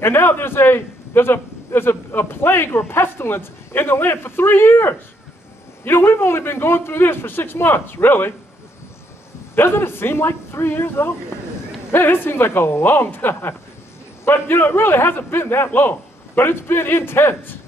and now there's a there's a there's a, a plague or pestilence in the land for three years. You know, we've only been going through this for six months, really. Doesn't it seem like three years, though? Man, it seems like a long time. But, you know, it really hasn't been that long. But it's been intense.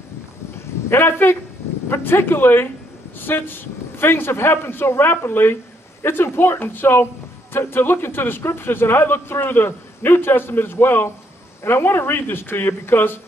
And I think, particularly since things have happened so rapidly, it's important so to, to look into the scriptures. And I look through the New Testament as well. And I want to read this to you because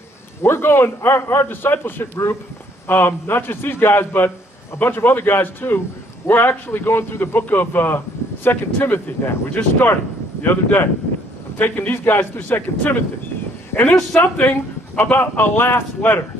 we're going, our, our discipleship group, um, not just these guys, but a bunch of other guys too, we're actually going through the book of uh, 2 Timothy now. We just started the other day. I'm taking these guys through Second Timothy. And there's something about a last letter.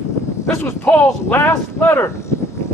This was Paul's last letter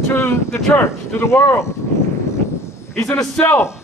to the church, to the world. He's in a cell.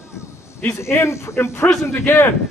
He's in, imprisoned again.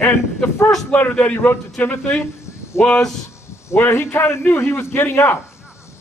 And the first letter that he wrote to Timothy was where he kind of knew he was getting out.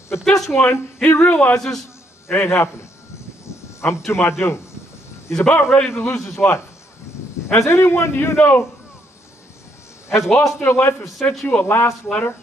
But this one, he realizes it ain't happening. I'm to my doom. He's about ready to lose his life. Has anyone you know has lost their life have sent you a last letter?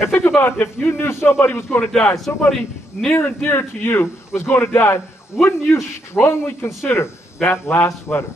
And think about if you knew somebody was going to die, somebody near and dear to you was going to die, wouldn't you strongly consider that last letter?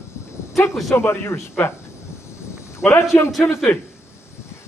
Particularly somebody you respect. Well, that's young Timothy.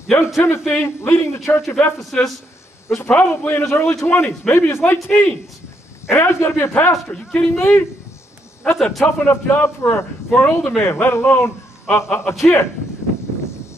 Young Timothy, leading the church of Ephesus, was probably in his early 20s, maybe his late teens. And now he's going to be a pastor. Are you kidding me? That's a tough enough job for, for an older man, let alone a, a, a kid.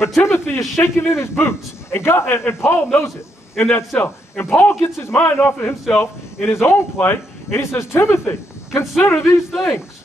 But Timothy is shaking in his boots, and, God, and, Paul knows it in that cell. And Paul gets his mind off of himself in his own plight, and he says, Timothy, consider these things.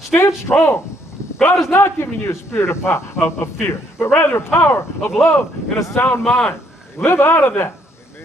Stand strong. God has not given you a spirit of, power, of, of fear, but rather a power of love and a sound mind. Live out of that.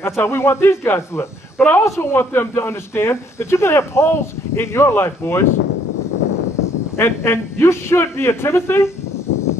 That's how we want these guys to live. But I also want them to understand that you're going to have Pauls in your life, boys. And, and you should be a Timothy,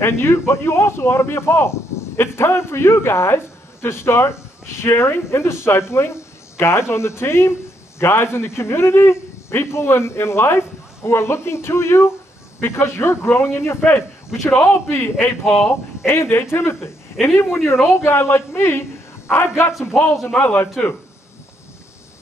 and you, but you also ought to be a Paul. It's time for you guys to start sharing and discipling guys on the team, guys in the community, people in, in life who are looking to you because you're growing in your faith. We should all be a Paul and a Timothy. And even when you're an old guy like me, I've got some Pauls in my life too.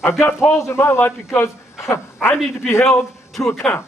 I've got Pauls in my life because I need to be held to account.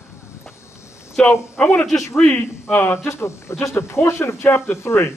So I want to just read uh, just, a, just a portion of chapter 3,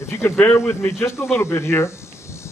if you can bear with me just a little bit here.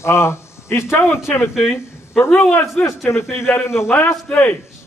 Uh, he's telling Timothy, but realize this, Timothy, that in the last days,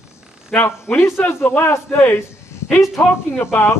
now when he says the last days, he's talking about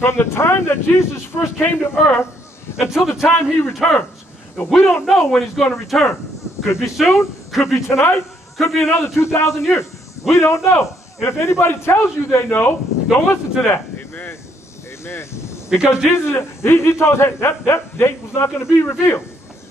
from the time that Jesus first came to earth until the time he returns. Now, we don't know when he's going to return. Could be soon, could be tonight, could be another 2,000 years. We don't know. And if anybody tells you they know, don't listen to that. Amen. Amen. Because Jesus, he, he told us, hey, that, that date was not going to be revealed.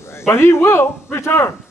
Right. But he will return.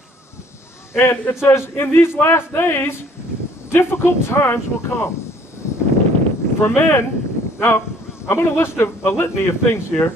And it says, in these last days, difficult times will come. For men, now, I'm going to list a, a litany of things here,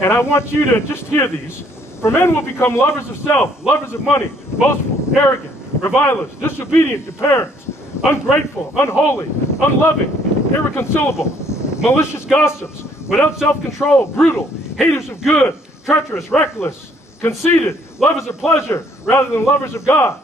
and I want you to just hear these. For men will become lovers of self, lovers of money, boastful, arrogant, revilers, disobedient to parents, ungrateful, unholy, unloving, irreconcilable, malicious gossips, without self-control, brutal, haters of good, treacherous, reckless, conceited, lovers of pleasure rather than lovers of God.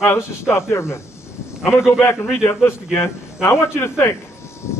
All right, let's just stop there a minute. I'm going to go back and read that list again. Now, I want you to think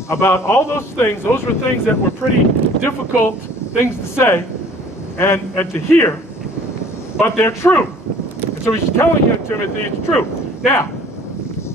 about all those things. Those were things that were pretty difficult things to say and, and to hear, but they're true. And so he's telling you, Timothy, it's true. Now,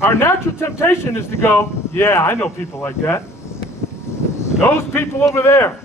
our natural temptation is to go, yeah, I know people like that. Those people over there.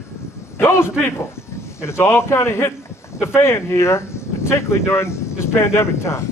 Those people. And it's all kind of hit the fan here, particularly during this pandemic time.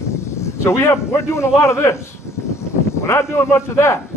So we have we're doing a lot of this. We're not doing much of that.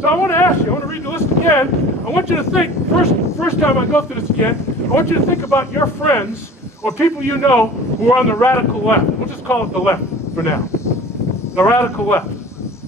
So I want to ask you, I want to read the list again. I want you to think, first first time I go through this again, I want you to think about your friends or people you know who are on the radical left. We'll just call it the left for now. The radical left.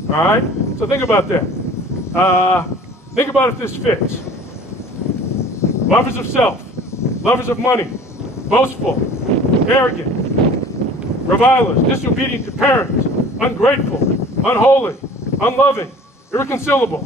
All right? So think about that. Uh, think about if this fits. Lovers of self, lovers of money, boastful, arrogant, revilers, disobedient to parents, ungrateful, unholy, unloving, irreconcilable,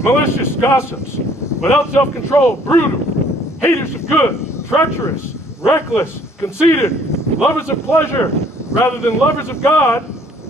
malicious gossips, without self control, brutal, haters of good, treacherous, reckless, conceited, lovers of pleasure rather than lovers of God.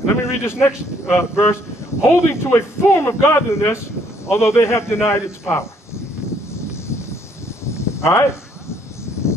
Let me read this next uh, verse. Holding to a form of godliness, although they have denied its power. All right?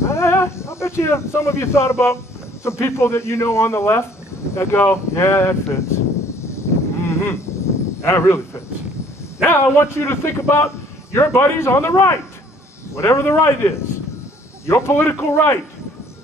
I, I bet you some of you thought about some people that you know on the left that go, yeah, that fits. Mm-hmm. That really fits. Now I want you to think about your buddies on the right, whatever the right is, your political right,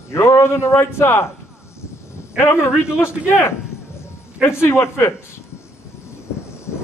you're on the right side. And I'm going to read the list again and see what fits.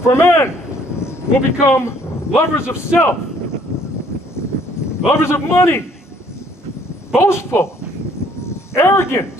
For men will become lovers of self, lovers of money, boastful, arrogant,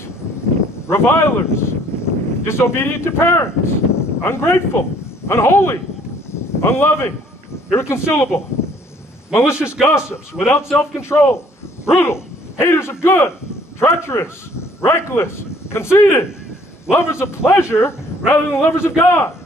revilers, disobedient to parents, ungrateful, unholy, unloving, irreconcilable, malicious gossips, without self control, brutal, haters of good, treacherous, reckless, conceited, lovers of pleasure rather than lovers of God,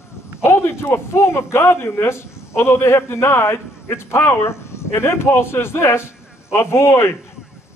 holding to a form of godliness, although they have denied its power. And then Paul says this avoid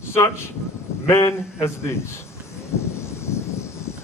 such men as these.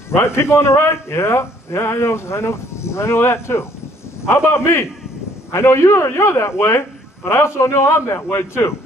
Right? People on the right? Yeah, yeah, I know, I know, I know that too. How about me? I know you're you're that way, but I also know I'm that way too.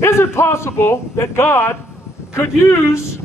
Is it possible that God could use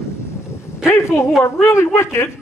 people who are really wicked,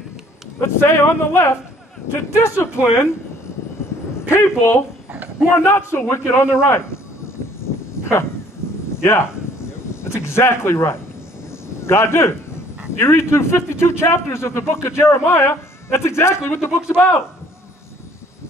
let's say on the left, to discipline people who are not so wicked on the right? yeah, that's exactly right. God did. You read through 52 chapters of the book of Jeremiah, that's exactly what the book's about.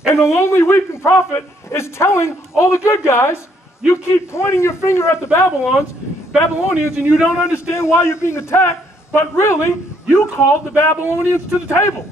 And the lonely weeping prophet is telling all the good guys, you keep pointing your finger at the Babylons, Babylonians, and you don't understand why you're being attacked, but really, you called the Babylonians to the table.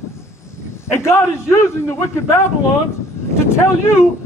And God is using the wicked Babylons to tell you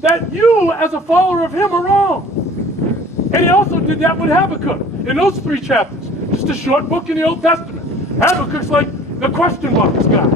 that you, as a follower of Him, are wrong. And He also did that with Habakkuk in those three chapters. Just a short book in the Old Testament. Habakkuk's like the question box guy.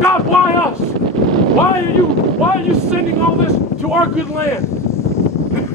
God, why us? Why are you why are you sending all this to our good land?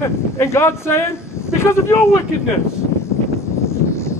and God's saying, because of your wickedness.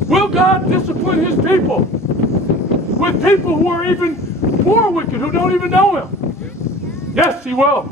Will God discipline his people with people who are even more wicked, who don't even know him? Yes, he will.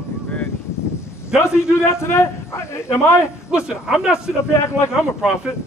Does he do that today? I, am I, listen, I'm not sitting up here acting like I'm a prophet,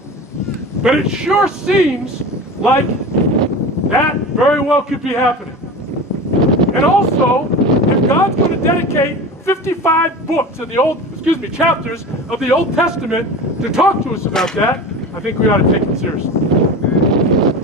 but it sure seems like that very well could be happening. And also, if God's going to dedicate 55 books of the Old, excuse me, chapters of the Old Testament to talk to us about that, I think we ought to take it seriously.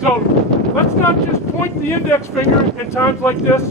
So let's not just point the index finger in times like this,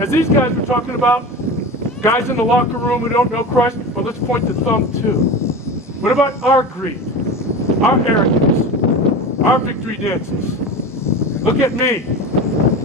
as these guys were talking about, guys in the locker room who don't know Christ, but let's point the thumb too. What about our greed, our arrogance, our victory dances? Look at me.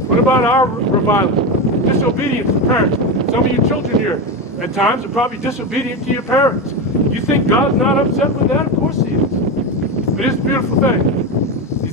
What about our reviling? Disobedience to parents. Some of you children here at times are probably disobedient to your parents. You think God's not upset with that? Of course he is. But it's a beautiful thing.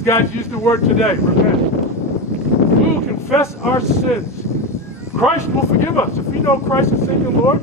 Guys used the word today, repent. We will confess our sins. Christ will forgive us. If we know Christ as Savior Lord,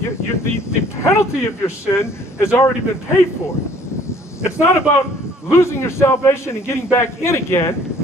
you, you, the, the penalty of your sin has already been paid for. It's not about losing your salvation and getting back in again.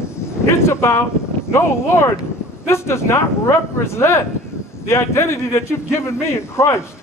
It's about, no, Lord, this does not represent the identity that you've given me in Christ.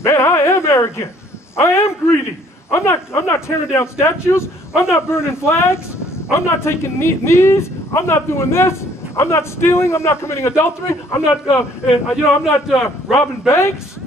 Man, I am arrogant. I am greedy. I'm not, I'm not tearing down statues. I'm not burning flags. I'm not taking knees. I'm not doing this. I'm not stealing. I'm not committing adultery. I'm not, uh, uh, you know, I'm not uh, robbing banks.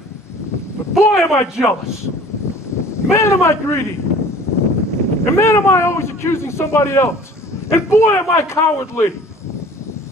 But boy, am I jealous. Man, am I greedy. And man, am I always accusing somebody else. And boy, am I cowardly.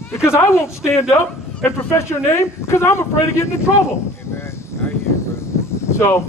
Because I won't stand up and profess your name because I'm afraid of getting in trouble. Amen. I hear you, brother. So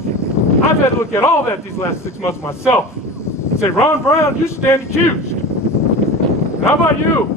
I've had to look at all that these last six months myself and say, Ron Brown, you stand accused. And how about you?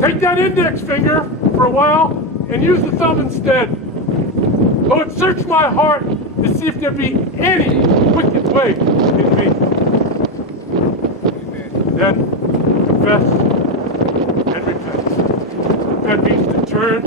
Take that index finger for a while and use the thumb instead. Oh, Lord, search my heart to see if there be any wicked way in me. Then confess and repent. That means to turn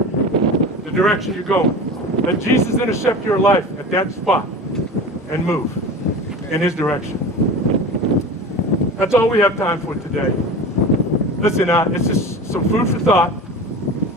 the direction you're going. Let Jesus intercept your life at that spot and move in his direction. That's all we have time for today. Listen, uh, it's just some food for thought.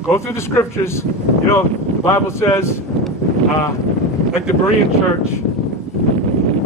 Go through the scriptures. You know, the Bible says, uh, like the Berean church,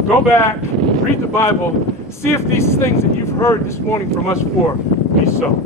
go back, read the Bible, see if these things that you've heard this morning from us four be so.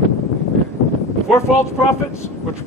Four false prophets, which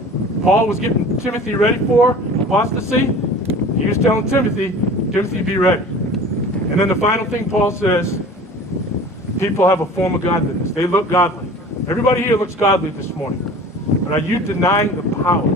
Paul was getting Timothy ready for, apostasy, he was telling Timothy, Timothy, be ready. And then the final thing Paul says, people have a form of godliness. They look godly. Everybody here looks godly this morning. But are you denying the power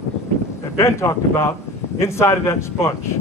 that Ben talked about inside of that sponge?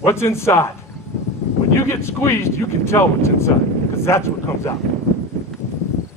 What's inside? When you get squeezed, you can tell what's inside because that's what comes out.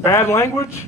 Bad language,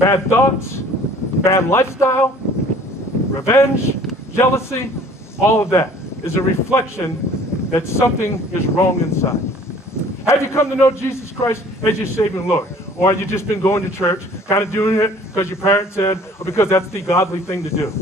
bad thoughts, bad lifestyle, revenge, jealousy, all of that. is a reflection that something is wrong inside. Have you come to know Jesus Christ as your Savior Lord? Or have you just been going to church, kind of doing it because your parents said, or because that's the godly thing to do?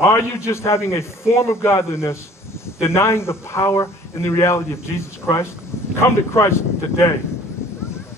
Are you just having a form of godliness, denying the power and the reality of Jesus Christ? Come to Christ today.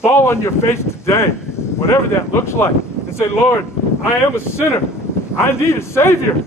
Fall on your face today, whatever that looks like, and say, Lord, I am a sinner. I need a Savior.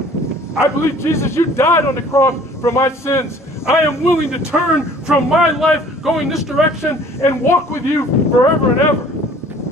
I believe, Jesus, you died on the cross for my sins. I am willing to turn from my life going this direction and walk with you forever and ever.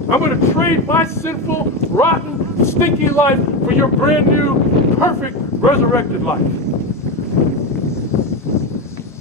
I'm going to trade my sinful, rotten, stinky life for your brand new, perfect, resurrected life.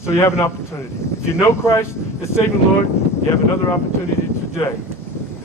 So you have an opportunity. If you know Christ as Savior Lord, you have another opportunity today.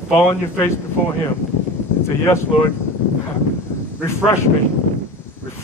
Fall on your face before Him and say, Yes, Lord, refresh me.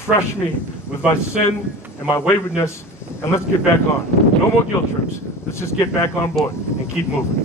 Refresh me with my sin and my waywardness, and let's get back on. No more guilt trips. Let's just get back on board and keep moving.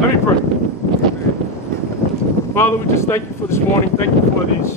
Let me pray. Father, we just thank you for this morning. Thank you for these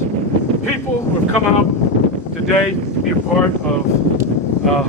people who have come out today to be a part of uh,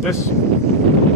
this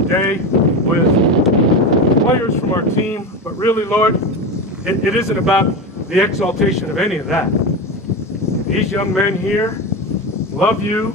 day with players from our team. But really, Lord, it, it isn't about the exaltation of any of that. These young men here love you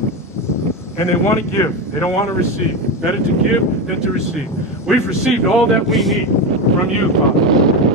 and they want to give. They don't want to receive. Better to give than to receive. We've received all that we need from you, Father.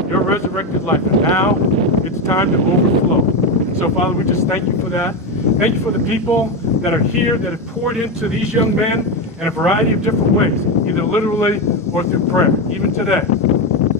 Your resurrected life. And now it's time to overflow. So, Father, we just thank you for that. Thank you for the people that are here that have poured into these young men in a variety of different ways, either literally or through prayer, even today.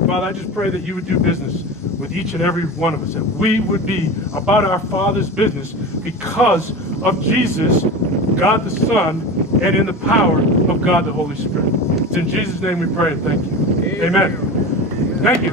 Father, I just pray that you would do business with each and every one of us, that we would be about our Father's business because of Jesus, God the Son, and in the power of God the Holy Spirit. It's in Jesus' name we pray and thank you. Amen. Thank you.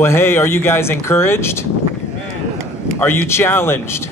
Well, hey, are you guys encouraged? Are you challenged?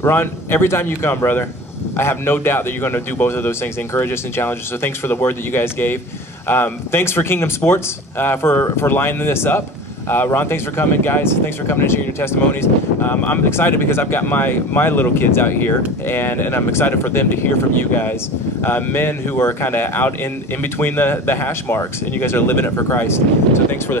Ron, every time you come, brother, I have no doubt that you're going to do both of those things encourage us and challenge us. So thanks for the word that you guys gave. Um, thanks for Kingdom Sports uh, for, for lining this up. Uh, Ron, thanks for coming, guys. Thanks for coming and sharing your testimonies. Um, I'm excited because I've got my my little kids out here, and, and I'm excited for them to hear from you guys, uh, men who are kind of out in, in between the, the hash marks, and you guys are living it for Christ. So thanks for the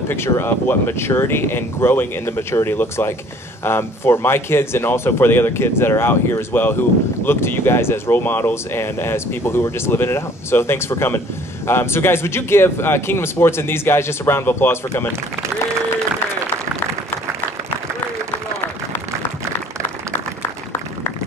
picture of what maturity and growing in the maturity looks like um, for my kids and also for the other kids that are out here as well who look to you guys as role models and as people who are just living it out. So thanks for coming. Um, so guys, would you give uh, Kingdom Sports and these guys just a round of applause for coming?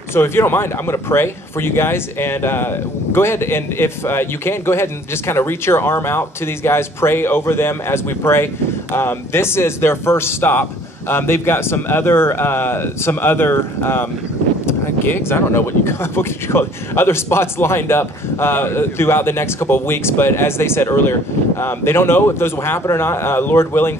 So, if you don't mind, I'm going to pray for you guys. And uh, go ahead and, if uh, you can, go ahead and just kind of reach your arm out to these guys. Pray over them as we pray. Um, this is their first stop. Um, they've got some other, uh, some other um, gigs. I don't know what you call, what you call it. Other spots lined up uh, throughout the next couple of weeks. But as they said earlier, um, they don't know if those will happen or not. Uh, Lord willing,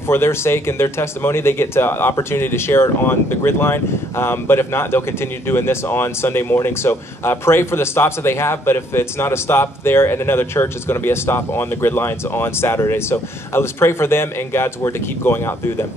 for their sake and their testimony, they get to opportunity to share it on the grid line. Um, but if not, they'll continue doing this on Sunday morning. So uh, pray for the stops that they have. But if it's not a stop there at another church, it's going to be a stop on the grid lines on Saturday. So uh, let's pray for them and God's word to keep going out through them.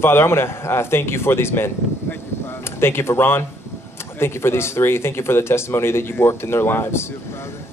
Father, I'm going to uh, thank you for these men. Thank you, Father. Thank you for Ron. Thank you for these three. Thank you for the testimony that you've worked in their lives.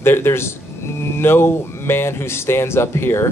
There, there's no man who stands up here,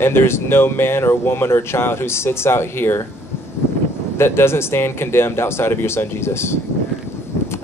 and there's no man or woman or child who sits out here that doesn't stand condemned outside of your son Jesus.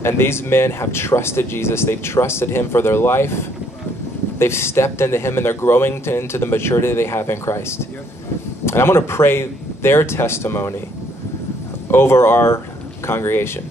And these men have trusted Jesus. They've trusted him for their life. They've stepped into him and they're growing to, into the maturity they have in Christ. And I'm going to pray their testimony over our congregation.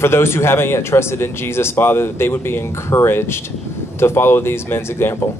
For those who haven't yet trusted in Jesus, Father, that they would be encouraged to follow these men's example.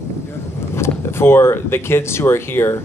For the kids who are here,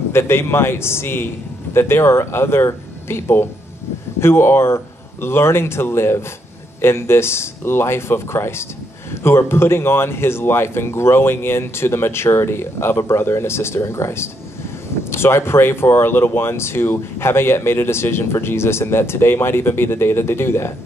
that they might see that there are other people who are learning to live in this life of Christ, who are putting on his life and growing into the maturity of a brother and a sister in Christ. So I pray for our little ones who haven't yet made a decision for Jesus, and that today might even be the day that they do that.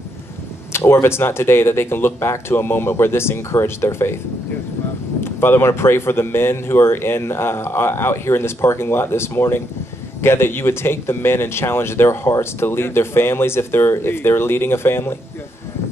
Or if it's not today, that they can look back to a moment where this encouraged their faith. Father, I want to pray for the men who are in uh, out here in this parking lot this morning, God, that you would take the men and challenge their hearts to lead their families if they're if they're leading a family,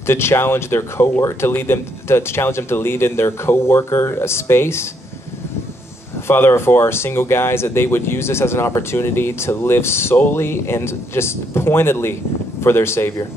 to challenge their co-work, to lead them to challenge them to lead in their co-worker uh, space. Father, for our single guys, that they would use this as an opportunity to live solely and just pointedly for their Savior.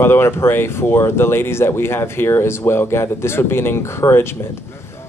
Father, I want to pray for the ladies that we have here as well, God, that this would be an encouragement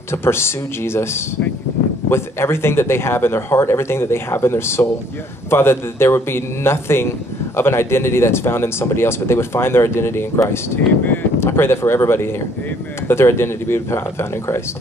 to pursue Jesus with everything that they have in their heart, everything that they have in their soul. Father, that there would be nothing of an identity that's found in somebody else, but they would find their identity in Christ. Amen. I pray that for everybody here, Amen. that their identity be found in Christ.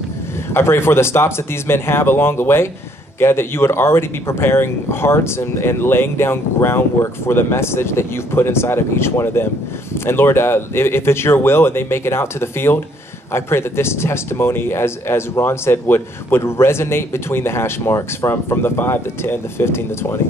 I pray for the stops that these men have along the way. God, that you would already be preparing hearts and, and laying down groundwork for the message that you've put inside of each one of them. And Lord, uh, if, if it's your will and they make it out to the field, I pray that this testimony, as, as Ron said, would, would resonate between the hash marks from, from the 5, the 10, the 15, the 20.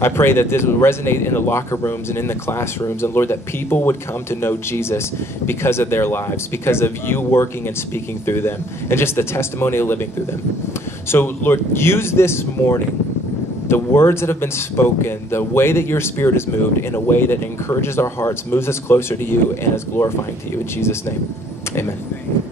I pray that this would resonate in the locker rooms and in the classrooms, and Lord, that people would come to know Jesus because of their lives, because of you working and speaking through them, and just the testimony of living through them. So, Lord, use this morning the words that have been spoken, the way that your spirit is moved in a way that encourages our hearts, moves us closer to you, and is glorifying to you. In Jesus' name, amen.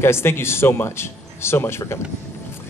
Guys, thank you so much, so much for coming.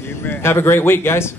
Amen. Have a great week, guys.